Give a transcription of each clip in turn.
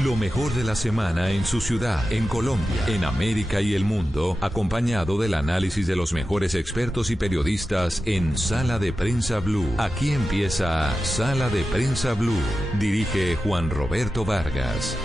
Lo mejor de la semana en su ciudad, en Colombia, en América y el mundo, acompañado del análisis de los mejores expertos y periodistas en Sala de Prensa Blue. Aquí empieza Sala de Prensa Blue. Dirige Juan Roberto Vargas.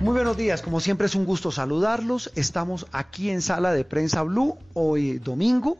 Muy buenos días, como siempre es un gusto saludarlos. Estamos aquí en Sala de Prensa Blue, hoy domingo,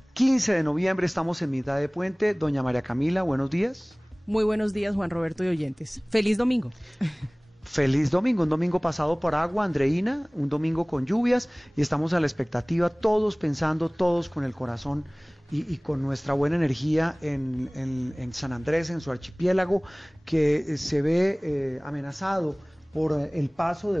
15 de noviembre, estamos en mitad de puente. Doña María Camila, buenos días. Muy buenos días, Juan Roberto y oyentes. Feliz domingo. Feliz domingo, un domingo pasado por agua, Andreina, un domingo con lluvias y estamos a la expectativa, todos pensando, todos con el corazón y, con nuestra buena energía en, en, San Andrés, en su archipiélago, que se ve eh, amenazado por el paso de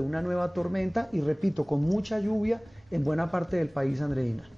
una nueva tormenta y repito, con mucha lluvia en buena parte del país, Andreina.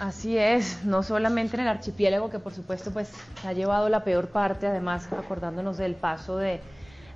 Así es, no solamente en el archipiélago, que por supuesto pues ha llevado la peor parte, además acordándonos del paso de,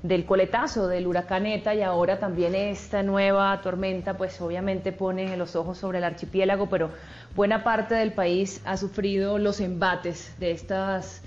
del coletazo del huracán ETA y ahora también esta nueva tormenta pues obviamente pone los ojos sobre el archipiélago, pero buena parte del país ha sufrido los embates de, estas,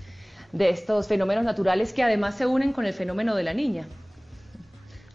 de estos fenómenos naturales que además se unen con el fenómeno de la niña.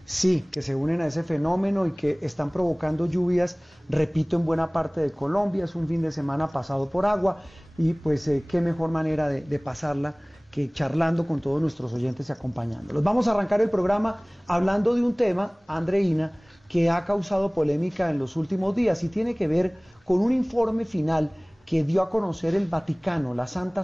Sí, que se unen a ese fenómeno y que están provocando lluvias, repito, en buena parte de Colombia. Es un fin de semana pasado por agua y pues eh, qué mejor manera de, pasarla que charlando con todos nuestros oyentes y acompañándolos. Vamos a arrancar el programa hablando de un tema, Andreina, que ha causado polémica en los últimos días y tiene que ver con un informe final que dio a conocer el Vaticano, la Santa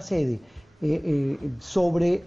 Sede, eh, eh, sobre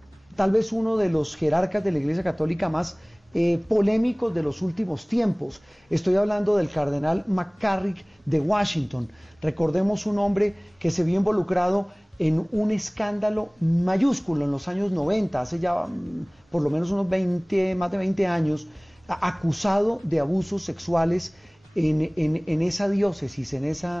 tal vez uno de los jerarcas de la Iglesia Católica más eh, polémicos de los últimos tiempos. Estoy hablando del cardenal McCarrick de Washington. Recordemos un hombre que se vio involucrado en un escándalo mayúsculo en los años 90, hace ya mm, por lo menos unos 20, más de 20 años, acusado de abusos sexuales en, en, esa diócesis, en esa,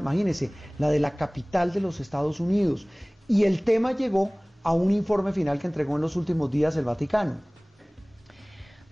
imagínense, la de la capital de los Estados Unidos. Y el tema llegó a un informe final que entregó en los últimos días el Vaticano.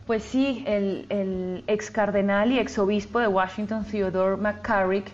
Pues sí, el, ex cardenal y ex obispo de Washington, Theodore McCarrick,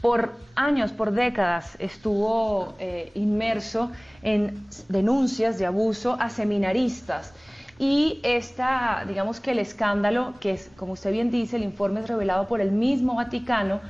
por años, por décadas, estuvo eh, inmerso en denuncias de abuso a seminaristas. Y esta, digamos que el escándalo, que es, como usted bien dice, el informe es revelado por el mismo Vaticano,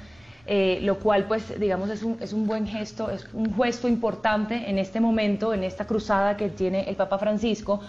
eh, lo cual pues digamos es un, es un buen gesto, es un gesto importante en este momento, en esta cruzada que tiene el Papa Francisco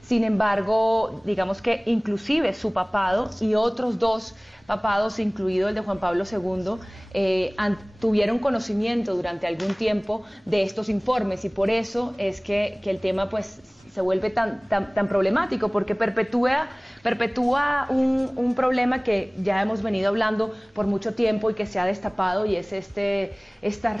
sin embargo, digamos que inclusive su papado y otros dos papados, incluido el de Juan Pablo II, eh, tuvieron conocimiento durante algún tiempo de estos informes y por eso es que, el tema pues se vuelve tan, tan, problemático porque perpetúa, perpetúa un, un, problema que ya hemos venido hablando por mucho tiempo y que se ha destapado y es este, estas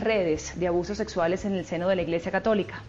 redes de abusos sexuales en el seno de la Iglesia Católica.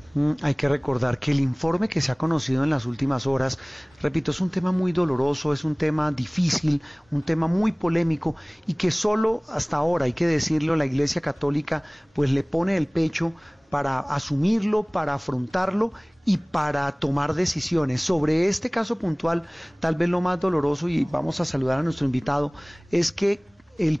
Mm, hay que recordar que el informe que se ha conocido en las últimas horas, repito, es un tema muy doloroso, es un tema difícil, un tema muy polémico y que solo hasta ahora, hay que decirlo, la Iglesia Católica pues le pone el pecho para asumirlo, para afrontarlo y para tomar decisiones. Sobre este caso puntual, tal vez lo más doloroso, y vamos a saludar a nuestro invitado, es que el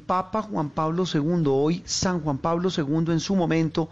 Papa Juan Pablo II, hoy San Juan Pablo II en su momento,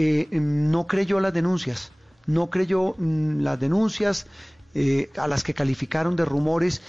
eh, no creyó las denuncias, no creyó mm, las denuncias eh, a las que calificaron de rumores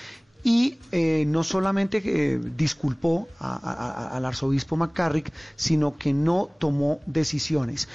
y eh, no solamente disculpó al arzobispo McCarrick, sino que no tomó decisiones.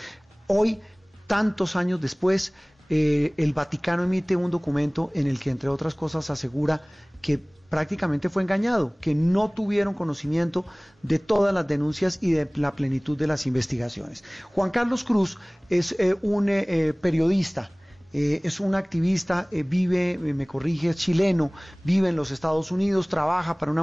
Hoy, tantos años después, el Vaticano emite un documento en el que, entre otras cosas, asegura que prácticamente fue engañado, que no tuvieron conocimiento de todas las denuncias y de la plenitud de las investigaciones. Juan Carlos Cruz es eh, un eh, periodista. es un activista, vive, me corrige, es chileno, vive en los Estados Unidos, trabaja para una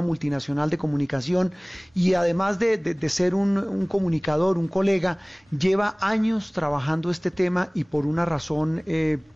multinacional de comunicación y además de, ser un, un, comunicador, un colega, lleva años trabajando este tema y por una razón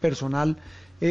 personal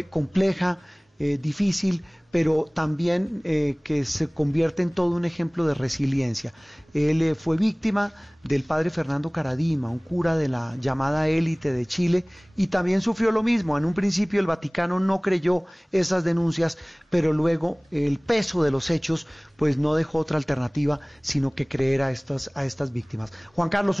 compleja, difícil, pero también eh, que se convierte en todo un ejemplo de resiliencia. Él eh, fue víctima del padre Fernando Caradima, un cura de la llamada élite de Chile, y también sufrió lo mismo. En un principio el Vaticano no creyó esas denuncias, pero luego el peso de los hechos pues no dejó otra alternativa sino que creer a estas, a estas víctimas. Juan Carlos,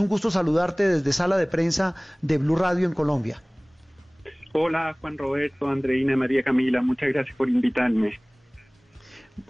un gusto saludarte desde Sala de Prensa de Blue Radio en Colombia. Hola Juan Roberto, Andreina, María Camila, muchas gracias por invitarme.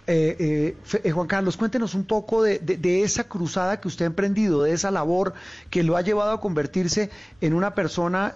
Eh, eh, eh, Juan Carlos, cuéntenos un poco de, esa cruzada que usted ha emprendido, de esa labor que lo ha llevado a convertirse en una persona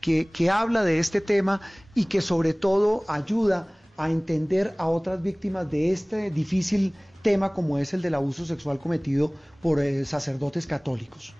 que, habla de este tema y que sobre todo ayuda a entender a otras víctimas de este difícil tema como es el del abuso sexual cometido por sacerdotes católicos.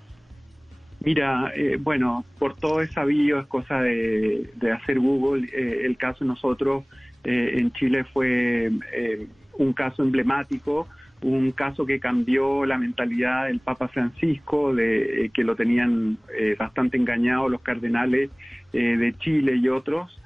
Mira, bueno, por todo es sabido, es cosa de, hacer Google. el caso de nosotros en Chile fue un caso emblemático, un caso que cambió la mentalidad del Papa Francisco, de eh, que lo tenían eh, bastante engañado los cardenales eh, de Chile y otros.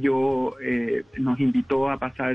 yo nos invitó a pasar,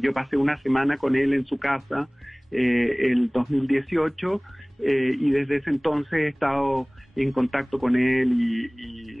yo pasé una semana con él en su casa el 2018 y desde ese entonces he estado en contacto con él y,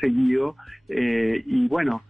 seguido. y bueno,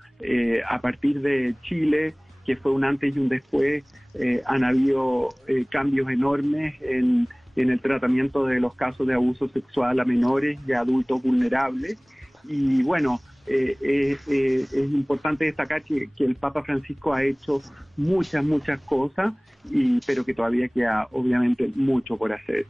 a partir de Chile, que fue un antes y un después, eh, han habido eh, cambios enormes en, el tratamiento de los casos de abuso sexual a menores y a adultos vulnerables. Y bueno, eh, es importante destacar que, el Papa Francisco ha hecho muchas, muchas cosas, y, pero que todavía queda obviamente mucho por hacer.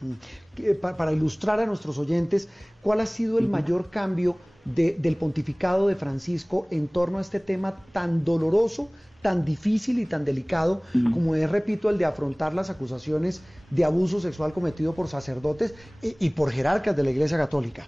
Mm. Para ilustrar a nuestros oyentes, ¿cuál ha sido el mayor cambio del pontificado de Francisco en torno a este tema tan doloroso, tan difícil y tan delicado como es, repito, el de afrontar las acusaciones de abuso sexual cometido por sacerdotes y, por jerarcas de la Iglesia Católica.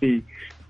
Sí,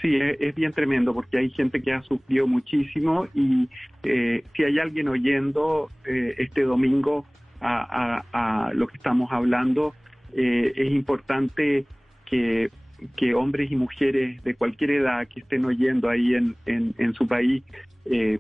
sí, es, bien tremendo porque hay gente que ha sufrido muchísimo y eh, si hay alguien oyendo eh, este domingo a, lo que estamos hablando, eh, es importante que que hombres y mujeres de cualquier edad que estén oyendo ahí en, en, su país eh,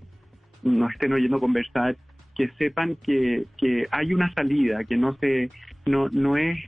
nos estén oyendo conversar, que sepan que, que hay una salida, que no se no no es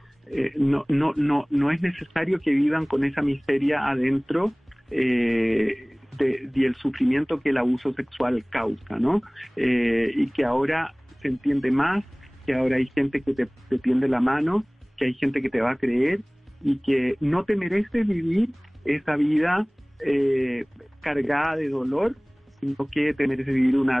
eh, eh, no, no, no, no es necesario que vivan con esa miseria adentro eh, de, el sufrimiento que el abuso sexual causa, ¿no? y que ahora se entiende más, que ahora hay gente que te, te tiende la mano, que hay gente que te va a creer y que no te mereces vivir esa vida eh, cargada de dolor, sino que te mereces vivir una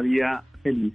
vida feliz,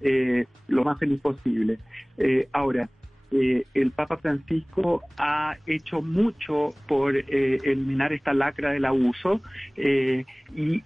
eh, lo más feliz posible. Eh, ahora, el Papa Francisco ha hecho mucho por eliminar esta lacra del abuso y,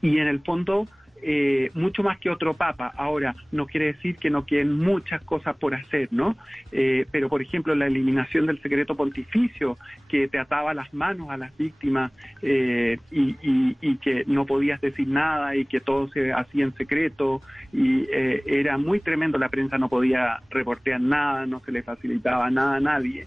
y en el fondo eh, mucho más que otro papa. Ahora, no quiere decir que no queden muchas cosas por hacer, ¿no? Eh, pero, por ejemplo, la eliminación del secreto pontificio, que te ataba las manos a las víctimas eh, y, que no podías decir nada y que todo se hacía en secreto y era muy tremendo, la prensa no podía reportear nada, no se le facilitaba nada a nadie.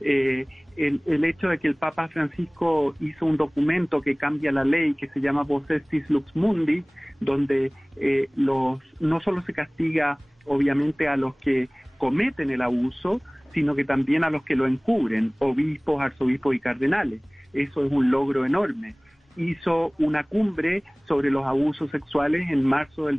El, el, hecho de que el Papa Francisco hizo un documento que cambia la ley que se llama Possessis Lux Mundi, donde eh, los, no solo se castiga obviamente a los que cometen el abuso, sino que también a los que lo encubren, obispos, arzobispos y cardenales. Eso es un logro enorme. Hizo una cumbre sobre los abusos sexuales en marzo del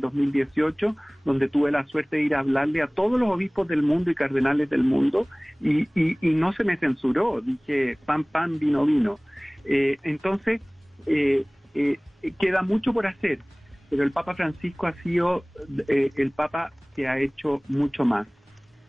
2018, donde tuve la suerte de ir a hablarle a todos los obispos del mundo y cardenales del mundo, y, no se me censuró, dije pan, pan, vino, vino. Eh, entonces, eh, queda mucho por hacer, pero el Papa Francisco ha sido eh, el Papa que ha hecho mucho más.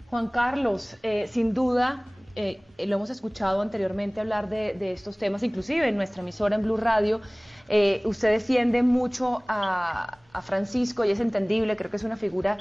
Juan Carlos, eh, sin duda eh, lo hemos escuchado anteriormente hablar de, estos temas, inclusive en nuestra emisora en Blue Radio. Eh, usted defiende mucho a, Francisco y es entendible, creo que es una figura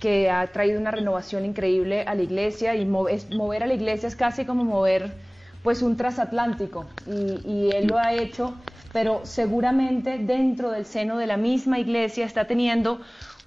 que ha traído una renovación increíble a la iglesia y mover a la iglesia es casi como mover pues un transatlántico y, y él lo ha hecho, pero seguramente dentro del seno de la misma iglesia está teniendo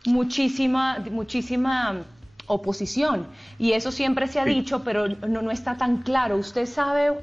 muchísima, muchísima oposición. Y eso siempre se ha dicho, pero no, no, está tan claro. ¿Usted sabe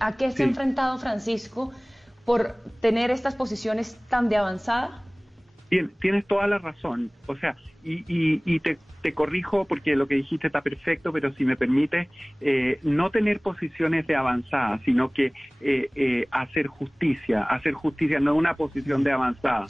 a qué se ha enfrentado Francisco por tener estas posiciones tan de avanzada? Tienes toda la razón. O sea, y, y, te, te, corrijo porque lo que dijiste está perfecto, pero si me permite, eh, no tener posiciones de avanzada, sino que eh, eh, hacer justicia, hacer justicia, no una posición de avanzada.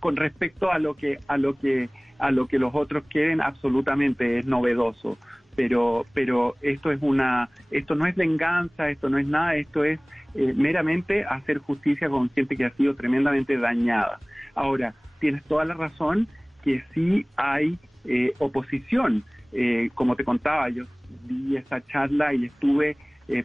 con respecto a lo que a lo que a lo que los otros quieren, absolutamente es novedoso. Pero, pero esto es una, esto no es venganza, esto no es nada, esto es meramente hacer justicia con gente que ha sido tremendamente dañada. Ahora, tienes toda la razón que sí hay eh, oposición. Eh, como te contaba, yo vi esa charla y estuve eh,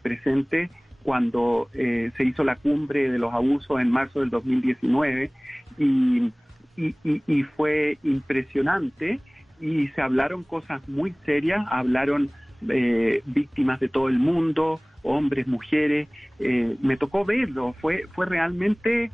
presente cuando se hizo la cumbre de los abusos en marzo del 2019 y, y, fue impresionante y se hablaron cosas muy serias, hablaron víctimas de todo el mundo, hombres, mujeres, me tocó verlo, fue, fue realmente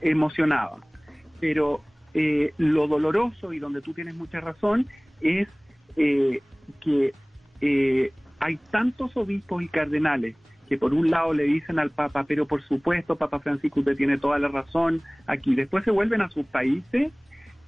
emocionado. Pero eh, lo doloroso y donde tú tienes mucha razón es eh, que eh, hay tantos obispos y cardenales que por un lado le dicen al Papa, pero por supuesto, Papa Francisco, usted tiene toda la razón aquí. Después se vuelven a sus países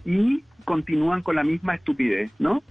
y continúan con la misma estupidez, ¿no?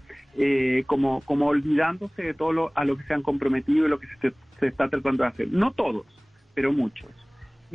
como, como olvidándose de todo lo, a lo que se han comprometido y lo que se, se está tratando de hacer. No todos, pero muchos.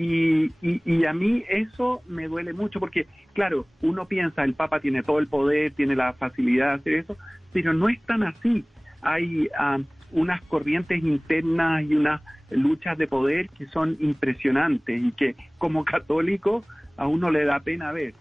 Y, y, a mí eso me duele mucho porque, claro, uno piensa, el Papa tiene todo el poder, tiene la facilidad de hacer eso, pero no es tan así. Hay ah, unas corrientes internas y unas luchas de poder que son impresionantes y que como católico a uno le da pena ver.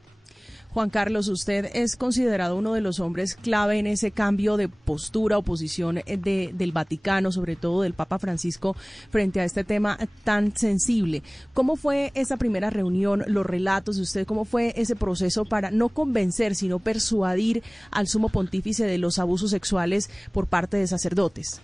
Juan Carlos, usted es considerado uno de los hombres clave en ese cambio de postura o posición eh, de, del Vaticano, sobre todo del Papa Francisco, frente a este tema tan sensible. ¿Cómo fue esa primera reunión, los relatos de usted? ¿Cómo fue ese proceso para no convencer, sino persuadir al sumo pontífice de los abusos sexuales por parte de sacerdotes?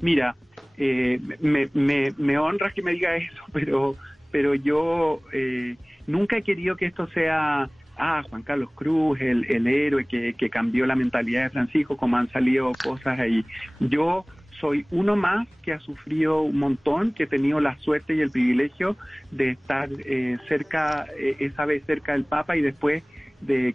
Mira, eh, me, me, honra que me diga eso, pero, pero yo eh, nunca he querido que esto sea ah, Juan Carlos Cruz, el, el héroe que, que cambió la mentalidad de Francisco, como han salido cosas ahí. Yo soy uno más que ha sufrido un montón, que he tenido la suerte y el privilegio de estar eh, cerca, eh, esa vez cerca del Papa y después de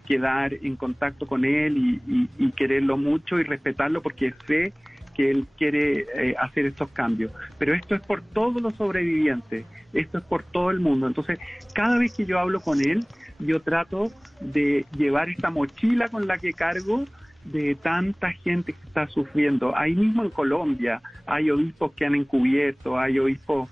quedar en contacto con él y, y, quererlo mucho y respetarlo porque sé que él quiere eh, hacer estos cambios. Pero esto es por todos los sobrevivientes, esto es por todo el mundo. Entonces, cada vez que yo hablo con él, yo trato de llevar esta mochila con la que cargo de tanta gente que está sufriendo. Ahí mismo en Colombia hay obispos que han encubierto, hay obispos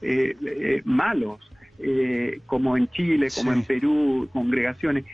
eh, eh, malos, eh, como en Chile, como en Perú, congregaciones.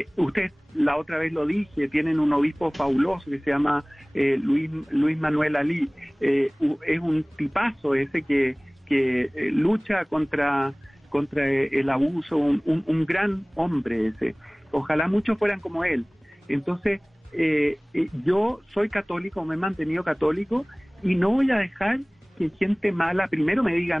usted la otra vez lo dije, tienen un obispo fabuloso que se llama Luis, Luis Manuel Ali. es un tipazo ese que, que lucha contra contra el abuso, un, gran hombre ese. Ojalá muchos fueran como él. Entonces, eh, eh, yo soy católico, me he mantenido católico y no voy a dejar que gente mala primero me diga a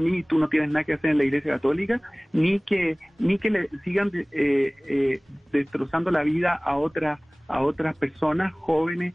mí tú no tienes nada que hacer en la iglesia católica ni que ni que le sigan eh, destrozando la vida a otras a otras personas jóvenes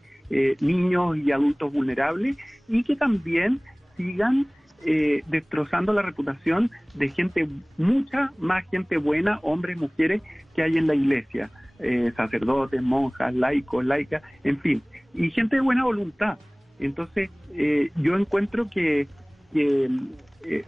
niños y adultos vulnerables y que también sigan eh, destrozando la reputación de gente, mucha más gente buena, hombres, mujeres, que hay en la iglesia, eh, sacerdotes, monjas, laicos, laicas, en fin, y gente de buena voluntad. Entonces, eh, yo encuentro que,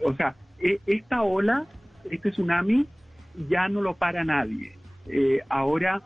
o sea, e, esta ola, este tsunami, ya no lo para nadie. ahora,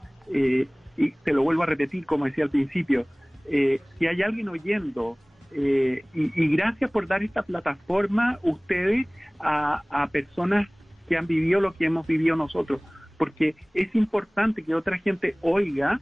y te lo vuelvo a repetir, como decía al principio, si hay alguien oyendo eh, y, gracias por dar esta plataforma ustedes a, personas que han vivido lo que hemos vivido nosotros, porque es importante que otra gente oiga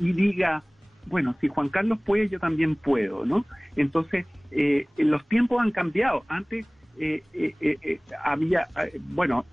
y diga, bueno, si Juan Carlos puede, yo también puedo, ¿no? Entonces, eh, los tiempos han cambiado. Antes eh, eh, había, bueno,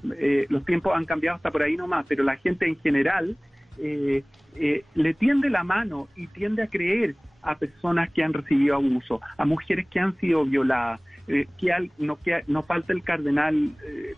los tiempos han cambiado hasta por ahí nomás, pero la gente en general le tiende la mano y tiende a creer a personas que han recibido abuso, a mujeres que han sido violadas, que, no, que no falta el cardenal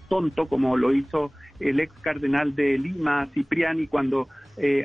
tonto como lo hizo el ex cardenal de Lima, Cipriani, cuando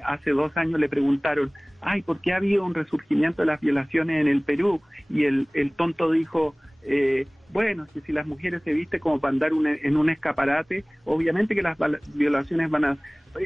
hace dos años le preguntaron, ay, ¿por qué ha habido un resurgimiento de las violaciones en el Perú? Y el, el tonto dijo, eh, bueno, que si las mujeres se visten como para andar en un escaparate, obviamente que las violaciones van a...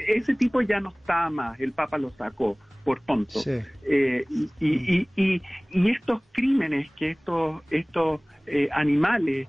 Ese tipo ya no está más, el Papa lo sacó por tonto. Eh, y, y, y, y, estos crímenes que estos, estos eh, animales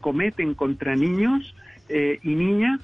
cometen contra niños y niñas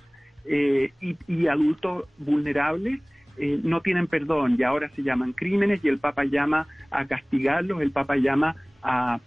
y adultos vulnerables, eh, no tienen perdón y ahora se llaman crímenes y el Papa llama a castigarlos, el Papa llama a,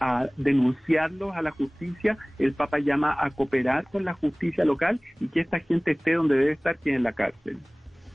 a denunciarlos a la justicia, el Papa llama a cooperar con la justicia local y que esta gente esté donde debe estar, que en la cárcel.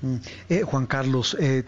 Mm. Eh, Juan Carlos, eh,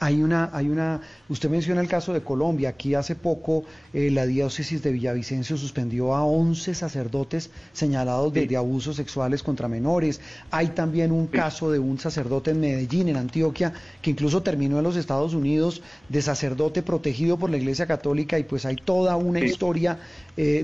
hay una, hay una, usted menciona el caso de Colombia. Aquí hace poco la diócesis de Villavicencio suspendió a 11 sacerdotes señalados de, abusos sexuales contra menores. Hay también un caso de un sacerdote en Medellín, en Antioquia, que incluso terminó en los Estados Unidos de sacerdote protegido por la Iglesia Católica y pues hay toda una historia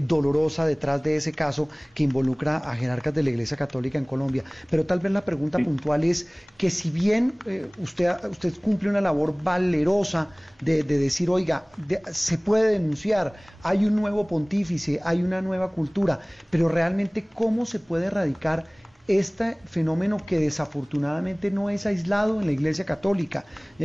dolorosa detrás de ese caso que involucra a jerarcas de la Iglesia Católica en Colombia. Pero tal vez la pregunta puntual es que si bien usted, usted cumple una labor valerosa de, decir, oiga, se puede denunciar, hay un nuevo pontífice, hay una nueva cultura, pero realmente cómo se puede erradicar este fenómeno que desafortunadamente no es aislado en la Iglesia Católica. Eh,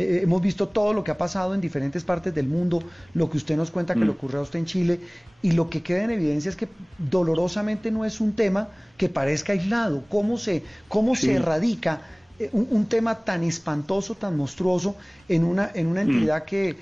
eh, hemos visto todo lo que ha pasado en diferentes partes del mundo, lo que usted nos cuenta que le mm. ocurrió a usted en Chile, y lo que queda en evidencia es que dolorosamente no es un tema que parezca aislado. ¿Cómo se, cómo se erradica eh, un, tema tan espantoso, tan monstruoso, en una, en una mm. entidad que,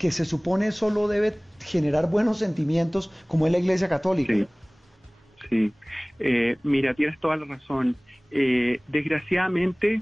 que se supone solo debe generar buenos sentimientos, como es la Iglesia Católica. Sí, eh, mira, tienes toda la razón. Eh, desgraciadamente,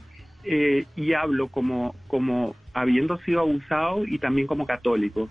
y hablo como, como habiendo sido abusado y también como católico,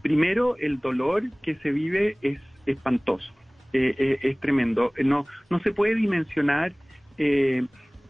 primero el dolor que se vive es espantoso, es tremendo. No, no se puede dimensionar eh,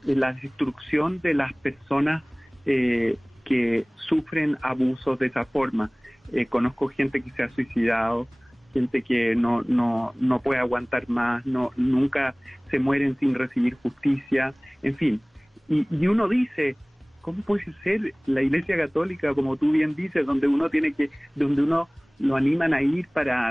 la destrucción de las personas eh, que sufren abusos de esa forma. Eh, conozco gente que se ha suicidado, gente que no, no, no puede aguantar más, no, nunca se mueren sin recibir justicia, en fin. Y, y uno dice, ¿cómo puede ser la Iglesia Católica, como tú bien dices, donde uno tiene que, donde uno lo animan a ir para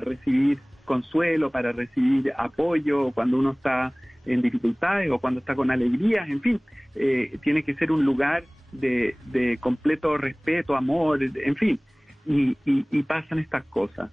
recibir consuelo, para recibir apoyo, cuando uno está en dificultades o cuando está con alegrías, en fin, eh, tiene que ser un lugar de, de completo respeto, amor, en fin, y, y, pasan estas cosas.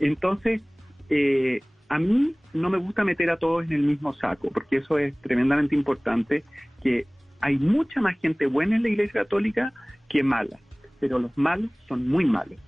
Entonces, eh, a mí no me gusta meter a todos en el mismo saco, porque eso es tremendamente importante, que hay mucha más gente buena en la Iglesia Católica que mala, pero los malos son muy malos.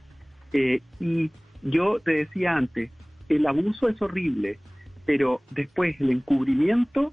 Eh, y yo te decía antes, el abuso es horrible, pero después el encubrimiento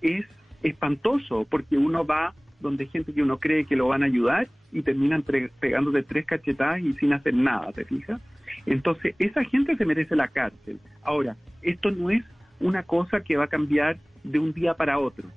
es espantoso porque uno va donde gente que uno cree que lo van a ayudar y terminan pegando de tres cachetadas y sin hacer nada, ¿te fijas? Entonces, esa gente se merece la cárcel. Ahora, esto no es una cosa que va a cambiar de un día para otro,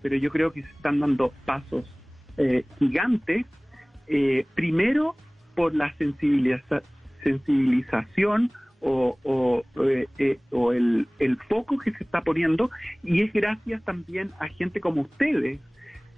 pero yo creo que se están dando pasos eh, gigantes, eh, primero por la sensibilización o, o, eh, eh, o el, el, foco que se está poniendo y es gracias también a gente como ustedes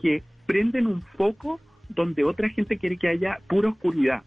que prenden un foco donde otra gente quiere que haya pura oscuridad.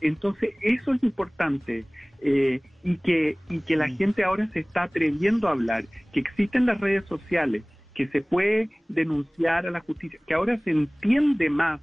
Entonces eso es importante eh, y, que, y que la gente ahora se está atreviendo a hablar, que existen las redes sociales, que se puede denunciar a la justicia, que ahora se entiende más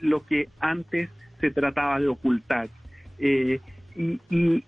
lo que antes se trataba de ocultar. Eh, y,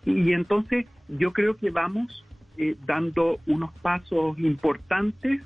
y, entonces yo creo que vamos eh, dando unos pasos importantes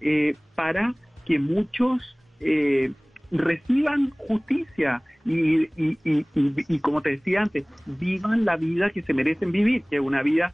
eh, para que muchos eh, reciban justicia y, y, como te decía antes, vivan la vida que se merecen vivir, que es una vida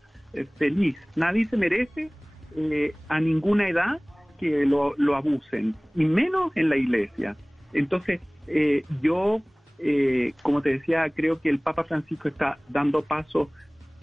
feliz. Nadie se merece a ninguna edad que lo, lo abusen, y menos en la iglesia. Entonces, eh, yo, eh, como te decía, creo que el Papa Francisco está dando pasos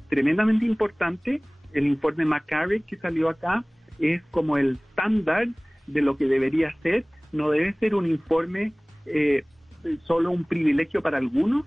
tremendamente importantes. El informe McCarrick que salió acá es como el estándar de lo que debería ser. No debe ser un informe eh, solo un privilegio para algunos,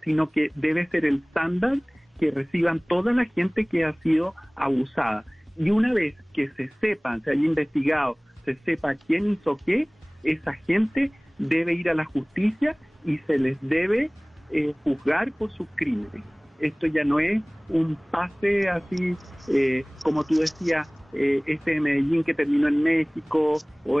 sino que debe ser el estándar que reciban toda la gente que ha sido abusada. Y una vez que se sepan, se haya investigado, se sepa quién hizo qué, esa gente debe ir a la justicia y se les debe eh, juzgar por sus crímenes. Esto ya no es un pase así, eh, como tú decías, eh, este de Medellín que terminó en México o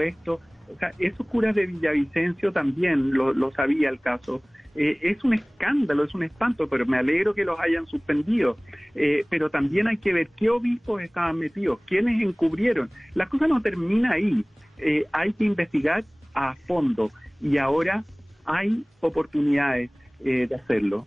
esto. O sea, esos curas de Villavicencio también lo, sabía el caso. Eh, es un escándalo, es un espanto, pero me alegro que los hayan suspendido. Eh, pero también hay que ver qué obispos estaban metidos, quiénes encubrieron. La cosa no termina ahí. Eh, hay que investigar a fondo y ahora hay oportunidades de hacerlo.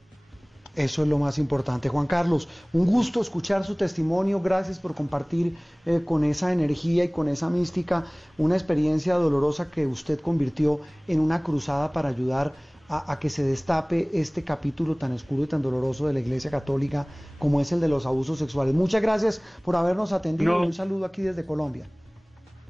Eso es lo más importante. Juan Carlos, un gusto escuchar su testimonio. Gracias por compartir eh, con esa energía y con esa mística una experiencia dolorosa que usted convirtió en una cruzada para ayudar a, que se destape este capítulo tan oscuro y tan doloroso de la Iglesia Católica como es el de los abusos sexuales. Muchas gracias por habernos atendido. Un saludo aquí desde Colombia.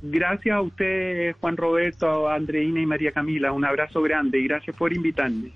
Gracias a usted, Juan Roberto, a Andreina y María Camila. Un abrazo grande y gracias por invitarme.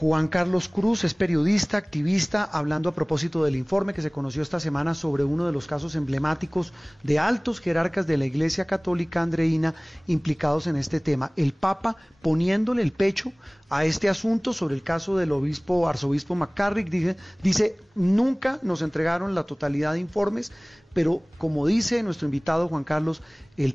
Juan Carlos Cruz es periodista, activista, hablando a propósito del informe que se conoció esta semana sobre uno de los casos emblemáticos de altos jerarcas de la Iglesia Católica Andreina implicados en este tema. El Papa poniéndole el pecho a este asunto sobre el caso del obispo, arzobispo McCarrick, dice, dice, nunca nos entregaron la totalidad de informes, pero como dice nuestro invitado Juan Carlos, el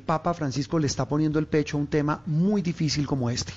Papa Francisco le está poniendo el pecho a un tema muy difícil como este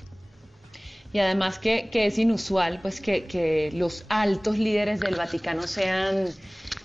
y además que, es inusual pues que, que, los altos líderes del Vaticano sean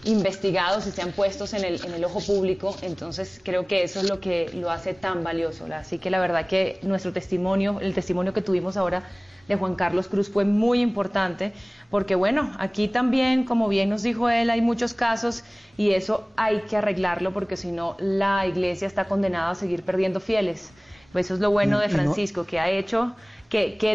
investigados y sean puestos en el, en el ojo público, entonces creo que eso es lo que lo hace tan valioso. Así que la verdad que nuestro testimonio, el testimonio que tuvimos ahora de Juan Carlos Cruz fue muy importante, porque bueno, aquí también, como bien nos dijo él, hay muchos casos y eso hay que arreglarlo porque si no la iglesia está condenada a seguir perdiendo fieles. Pues eso es lo bueno de Francisco, que ha hecho que,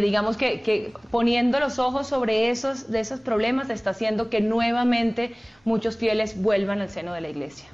digamos que, poniendo los ojos sobre esos, de esos problemas está haciendo que nuevamente muchos fieles vuelvan al seno de la iglesia.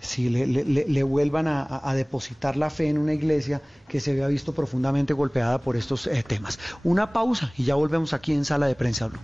Sí, le, vuelvan a, depositar la fe en una iglesia que se había visto profundamente golpeada por estos eh, temas. Una pausa y ya volvemos aquí en Sala de Prensa Blue.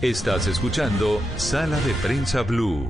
Estás escuchando Sala de Prensa Blue.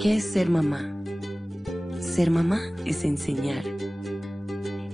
¿Qué es ser mamá? Ser mamá es enseñar.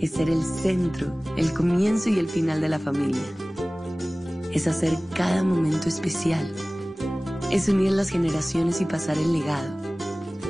Es ser el centro, el comienzo y el final de la familia. Es hacer cada momento especial. Es unir las generaciones y pasar el legado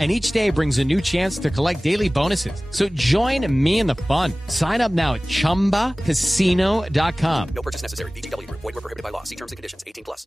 and each day brings a new chance to collect daily bonuses. So join me in the fun. Sign up now at ChumbaCasino.com. No purchase necessary. BGW. Void were prohibited by law. See terms and conditions. 18 plus.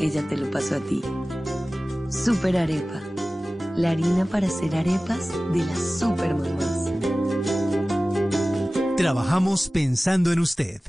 Ella te lo pasó a ti. Super Arepa. La harina para hacer arepas de las super mamás. Trabajamos pensando en usted.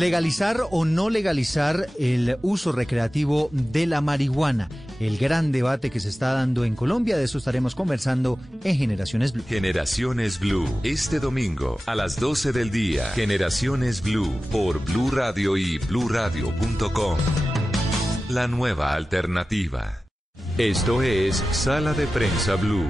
Legalizar o no legalizar el uso recreativo de la marihuana. El gran debate que se está dando en Colombia, de eso estaremos conversando en Generaciones Blue. Generaciones Blue, este domingo a las 12 del día. Generaciones Blue por Blue Radio y bluradio.com. La nueva alternativa. Esto es Sala de Prensa Blue.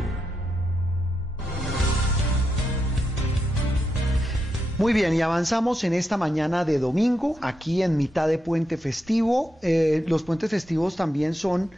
Muy bien, y avanzamos en esta mañana de domingo, aquí en mitad de puente festivo. Eh, los puentes festivos también son,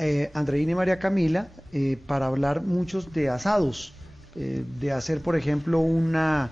eh, Andreina y María Camila, eh, para hablar muchos de asados, eh, de hacer, por ejemplo, una,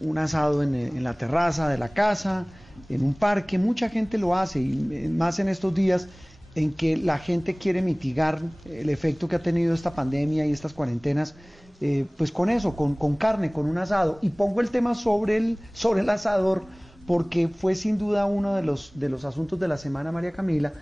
un asado en, en, la terraza de la casa, en un parque. Mucha gente lo hace, y más en estos días en que la gente quiere mitigar el efecto que ha tenido esta pandemia y estas cuarentenas eh, pues con eso, con, con, carne, con un asado. Y pongo el tema sobre el, sobre el asador porque fue sin duda uno de los, de los asuntos de la semana, María Camila,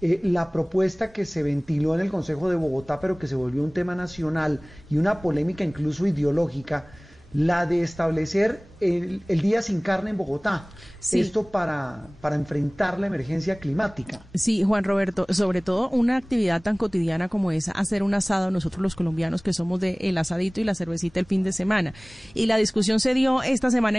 eh, la propuesta que se ventiló en el Consejo de Bogotá, pero que se volvió un tema nacional y una polémica incluso ideológica, la de establecer el, día sin carne en Bogotá. Esto para, para enfrentar la emergencia climática. Sí, Juan Roberto, sobre todo una actividad tan cotidiana como esa, hacer un asado nosotros los colombianos que somos de el asadito y la cervecita el fin de semana. Y la discusión se dio esta semana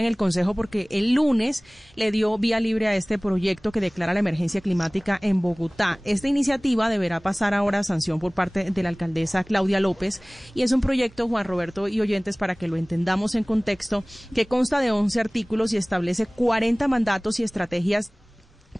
en el Consejo porque el lunes le dio vía libre a este proyecto que declara la emergencia climática en Bogotá. Esta iniciativa deberá pasar ahora a sanción por parte de la alcaldesa Claudia López y es un proyecto, Juan Roberto y oyentes, para que lo entendamos en contexto, que consta de 11 artículos y establece 40 mandatos y estrategias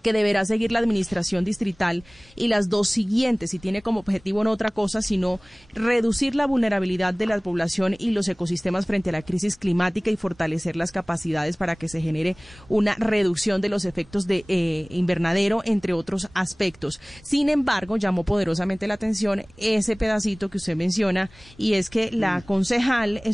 que deberá seguir la administración distrital y las dos siguientes, y tiene como objetivo no otra cosa, sino reducir la vulnerabilidad de la población y los ecosistemas frente a la crisis climática y fortalecer las capacidades para que se genere una reducción de los efectos de eh, invernadero, entre otros aspectos. Sin embargo, llamó poderosamente la atención ese pedacito que usted menciona, y es que la mm. concejal eh,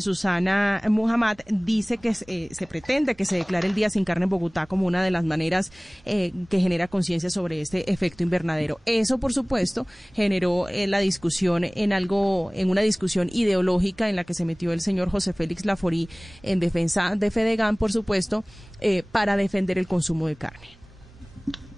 Susana Muhammad dice que eh, se pretende que se declare el Día sin Carne en Bogotá como una de las maneras que genera conciencia sobre este efecto invernadero. Eso, por supuesto, generó eh, la discusión en algo, en una discusión ideológica en la que se metió el señor José Félix Laforí en defensa de Fedegan, por supuesto, eh, para defender el consumo de carne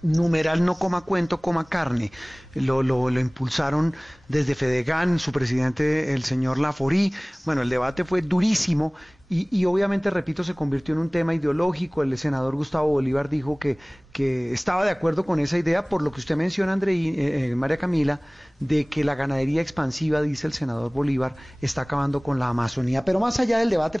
numeral no coma cuento, coma carne. Lo, lo, lo, impulsaron desde Fedegan, su presidente, el señor Laforí. Bueno, el debate fue durísimo y, obviamente, repito, se convirtió en un tema ideológico. El senador Gustavo Bolívar dijo que, que estaba de acuerdo con esa idea, por lo que usted menciona, André y eh, eh, María Camila, de que la ganadería expansiva, dice el senador Bolívar, está acabando con la Amazonía. Pero más allá del debate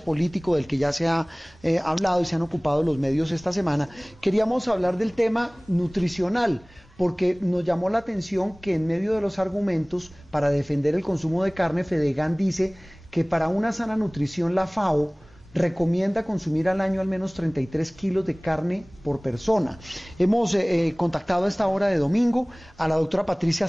político del que ya se ha eh, hablado y se han ocupado los medios esta semana, queríamos hablar del tema nutricional porque nos llamó la atención que en medio de los argumentos para defender el consumo de carne, Fedegan dice que para una sana nutrición la FAO recomienda consumir al año al menos 33 kilos de carne por persona. Hemos eh, eh, contactado a esta hora de domingo a la doctora Patricia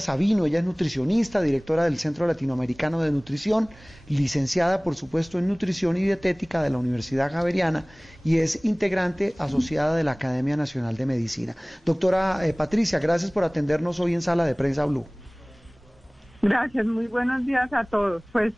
Sabino, ella es nutricionista, directora del Centro Latinoamericano de Nutrición, licenciada por supuesto en Nutrición y Dietética de la Universidad Javeriana y es integrante asociada de la Academia Nacional de Medicina. Doctora eh, Patricia, gracias por atendernos hoy en Sala de Prensa Blue. Gracias, muy buenos días a todos. Pues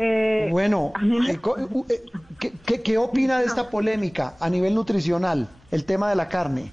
eh, bueno, eh, eh, ¿qué, opina de esta polémica a nivel nutricional, el tema de la carne?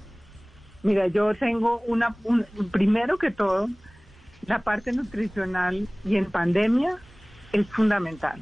Mira, yo tengo una, primero que todo, la parte nutricional y en pandemia es fundamental.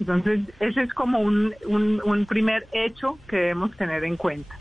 Entonces, ese es como un, un primer hecho que debemos tener en cuenta.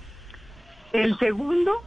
El segundo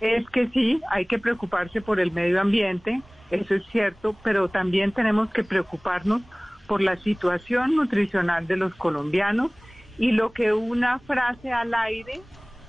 es que sí, hay que preocuparse por el medio ambiente, eso es cierto, pero también tenemos que preocuparnos por la situación nutricional de los colombianos y lo que una frase al aire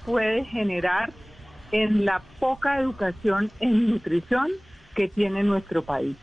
puede generar en la poca educación en nutrición que tiene nuestro país.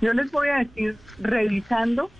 Yo les voy a decir, revisando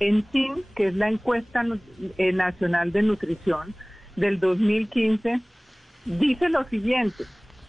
en SIN, que es la encuesta eh, nacional de nutrición del 2015, dice lo siguiente,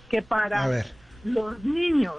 que para los niños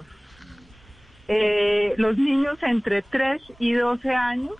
eh, los niños entre 3 y 12 años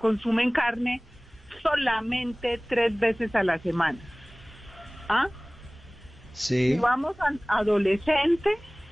consumen carne solamente tres veces a la semana. ¿Ah? Sí. vamos al adolescente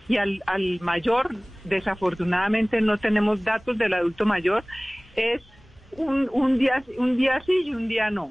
y al, al mayor, desafortunadamente no tenemos datos del adulto mayor, es un, un, día, un día sí y un día no,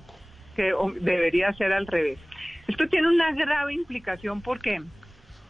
que debería ser al revés. Esto tiene una grave implicación porque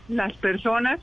las personas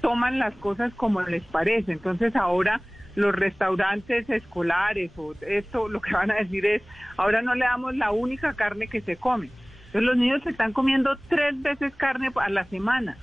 toman las cosas como les parece. Entonces ahora los restaurantes escolares o esto lo que van a decir es, ahora no le damos la única carne que se come. Entonces los niños se están comiendo tres veces carne a la semana.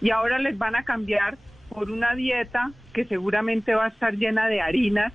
Y ahora les van a cambiar por una dieta que seguramente va a estar llena de harinas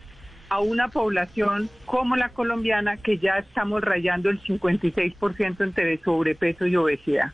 a una población como la colombiana que ya estamos rayando el 56% entre sobrepeso y obesidad.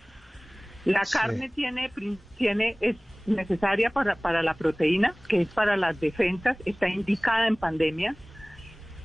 La carne tiene, tiene, es necesaria para, para la proteína, que es para las defensas, está indicada en pandemia.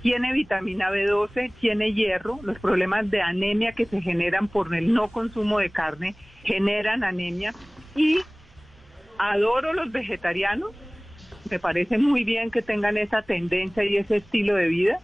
Tiene vitamina B12, tiene hierro. Los problemas de anemia que se generan por el no consumo de carne generan anemia. Y adoro los vegetarianos me parece muy bien que tengan esa tendencia y ese estilo de vida,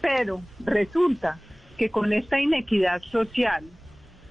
pero resulta que con esta inequidad social,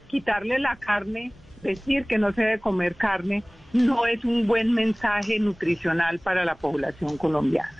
quitarle la carne, decir que no se debe comer carne, no es un buen mensaje nutricional para la población colombiana.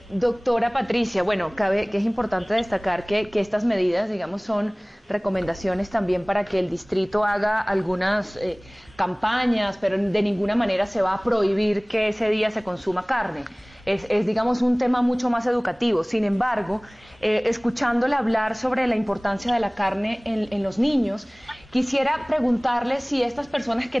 Doctora Patricia, bueno, cabe que es importante destacar que, estas medidas, digamos, son recomendaciones también para que el distrito haga algunas eh, campañas, pero de ninguna manera se va a prohibir que ese día se consuma carne. Es, digamos, un tema mucho más educativo. Sin embargo, eh, escuchándole hablar sobre la importancia de la carne en los niños, Quisiera preguntarle si estas personas que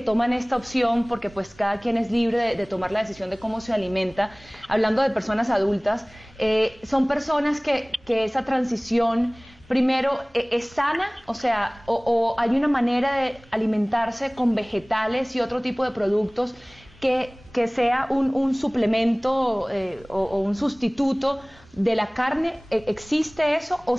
toman esta opción, porque pues cada quien es libre de, tomar la decisión de cómo se alimenta, hablando de personas adultas, eh, son personas que, esa transición primero eh, es sana, o sea, o, hay una manera de alimentarse con vegetales y otro tipo de productos que, sea un, suplemento eh, o, un sustituto de la carne. ¿E-, ¿Existe eso o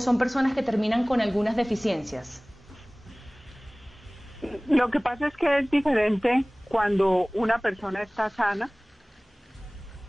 son personas que terminan con algunas deficiencias? Lo que pasa es que es diferente cuando una persona está sana,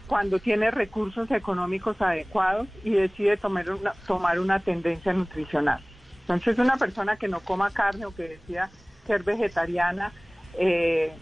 cuando tiene recursos económicos adecuados y decide tomar una, tomar una tendencia nutricional. Entonces una persona que no coma carne o que decida ser vegetariana, eh,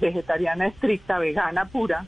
vegetariana estricta, vegana pura,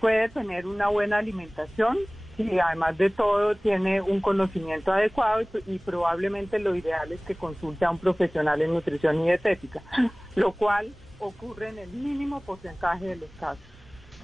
puede tener una buena alimentación y además de todo tiene un conocimiento adecuado y, probablemente lo ideal es que consulte a un profesional en nutrición y dietética, lo cual ocurre en el mínimo porcentaje de los casos.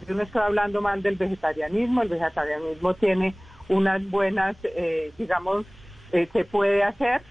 Yo no estoy hablando mal del vegetarianismo, el vegetarianismo tiene unas buenas, eh, digamos, eh, se puede hacer.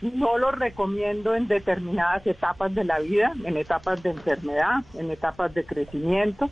No lo recomiendo en determinadas etapas de la vida, en etapas de enfermedad, en etapas de crecimiento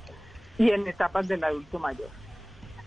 y en etapas del adulto mayor.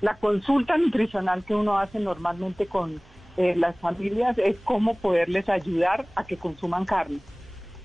La consulta nutricional que uno hace normalmente con eh, las familias es cómo poderles ayudar a que consuman carne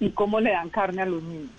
y cómo le dan carne a los niños.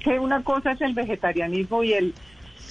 Que una cosa es el vegetarianismo y el,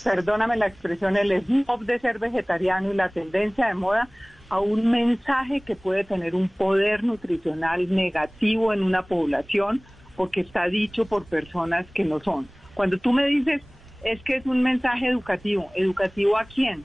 perdóname la expresión, el snob de ser vegetariano y la tendencia de moda a un mensaje que puede tener un poder nutricional negativo en una población porque está dicho por personas que no son. Cuando tú me dices es que es un mensaje educativo, ¿educativo a quién?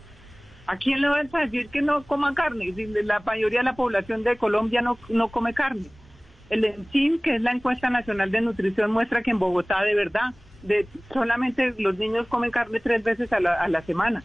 ¿A quién le vas a decir que no coma carne? La mayoría de la población de Colombia no, no come carne. El ENSIM, que es la encuesta nacional de nutrición, muestra que en Bogotá de verdad de, solamente los niños comen carne tres veces a la, a la semana.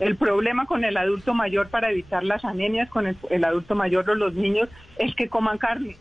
El problema con el adulto mayor para evitar las anemias con el adulto mayor o los niños es que coman carne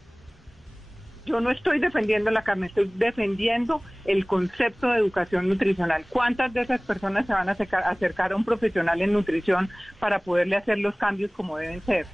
yo no estoy defendiendo la carne, estoy defendiendo el concepto de educación nutricional. ¿Cuántas de esas personas se van a acercar, a un profesional en nutrición para poderle hacer los cambios como deben ser?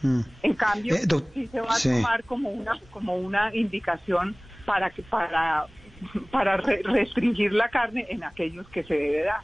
Mm. En cambio, eh, sí se va a tomar como una como una indicación para que para para restringir la carne en aquellos que se debe dar.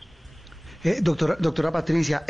Eh, doctora, doctora Patricia,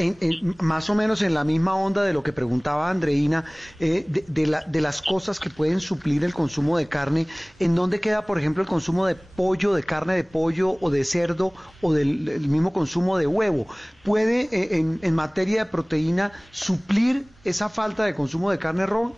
más o menos en la misma onda de lo que preguntaba Andreina, eh, de, las cosas que pueden suplir el consumo de carne, ¿en dónde queda, por ejemplo, el consumo de pollo, de carne de pollo o de cerdo o del mismo consumo de huevo? ¿Puede, eh, en, en, materia de proteína, suplir esa falta de consumo de carne roja?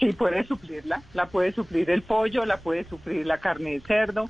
Sí, puede suplirla. La puede suplir el pollo, la puede suplir la carne de cerdo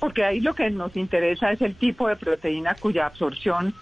porque ahí lo que nos interesa es el tipo de proteína cuya absorción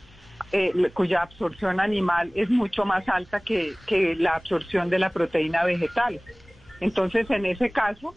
eh, cuya absorción animal es mucho más alta que, la absorción de la proteína vegetal. Entonces, en ese caso,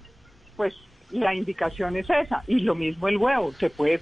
pues la indicación es esa. Y lo mismo el huevo, se puede,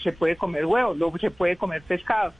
se puede comer huevo, luego se puede comer pescado.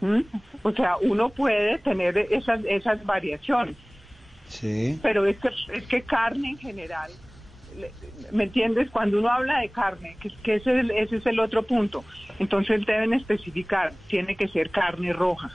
¿Mm? O sea, uno puede tener esas, esas variaciones. Sí. Pero es que, es que carne en general ¿me entiendes? Cuando uno habla de carne, que, ese, es el, otro punto, entonces deben especificar, tiene que ser carne roja.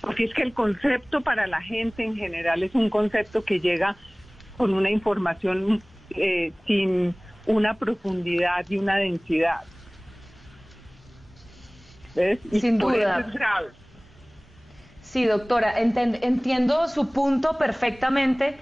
Porque es que el concepto para la gente en general es un concepto que llega con una información eh, sin una profundidad y una densidad. ¿Ves? sin duda. Sí, doctora, entiendo su punto perfectamente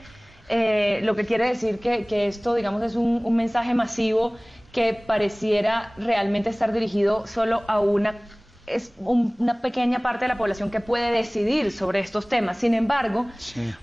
eh, lo que quiere decir que, esto, digamos, es un, mensaje masivo que pareciera realmente estar dirigido solo a una es una pequeña parte de la población que puede decidir sobre estos temas. Sin embargo,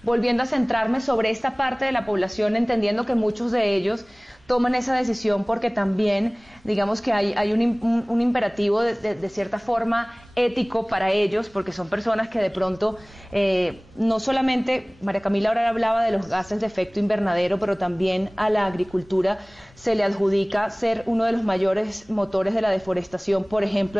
volviendo a centrarme sobre esta parte de la población, entendiendo que muchos de ellos toman esa decisión porque también, digamos que hay, hay un, un, imperativo de, de, cierta forma ético para ellos, porque son personas que de pronto, eh, no solamente, María Camila ahora hablaba de los gases de efecto invernadero, pero también a la agricultura se le adjudica ser uno de los mayores motores de la deforestación, por ejemplo,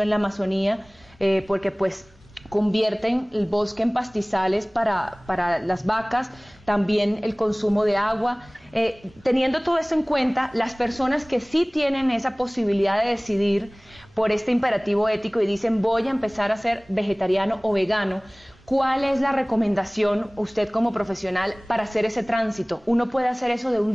en la Amazonía, eh, porque pues convierten el bosque en pastizales para, para las vacas, también el consumo de agua. Eh, teniendo todo esto en cuenta, las personas que sí tienen esa posibilidad de decidir por este imperativo ético y dicen voy a empezar a ser vegetariano o vegano, ¿cuál es la recomendación usted como profesional para hacer ese tránsito? ¿Uno puede hacer eso de un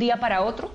día para otro?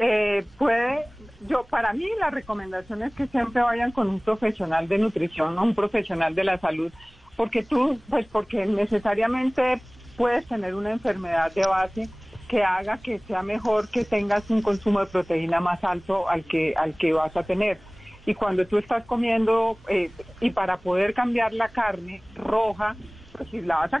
Eh, puede, yo para mí la recomendación es que siempre vayan con un profesional de nutrición o un profesional de la salud, porque tú, pues porque necesariamente puedes tener una enfermedad de base que haga que sea mejor que tengas un consumo de proteína más alto al que, al que vas a tener. Y cuando tú estás comiendo, eh, y para poder cambiar la carne roja, pues si la vas a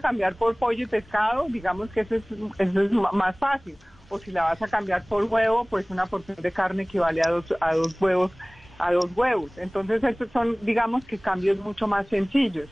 cambiar por pollo y pescado, digamos que eso es, eso es más fácil. O si la vas a cambiar por huevo, pues una porción de carne equivale a dos, a dos huevos, a dos huevos. Entonces estos son, digamos que cambios mucho más sencillos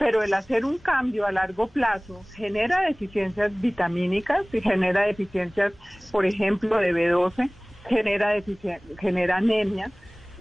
pero el hacer un cambio a largo plazo genera deficiencias vitamínicas, genera deficiencias, por ejemplo, de B12, genera, genera anemia.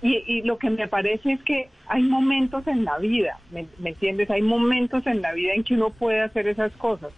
Y, lo que me parece es que hay momentos en la vida, ¿me, entiendes? Hay momentos en la vida en que uno puede hacer esas cosas.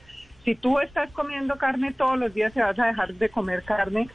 Si tú estás comiendo carne todos los días, se vas a dejar de comer carne,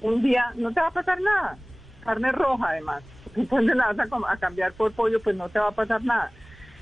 un día no te va a pasar nada. Carne roja, además. Entonces la vas a cambiar por pollo, pues no te va a pasar nada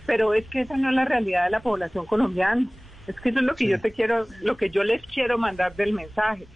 pero es que esa no es la realidad de la población colombiana. Es que eso es lo que yo te quiero, lo que yo les quiero mandar del mensaje.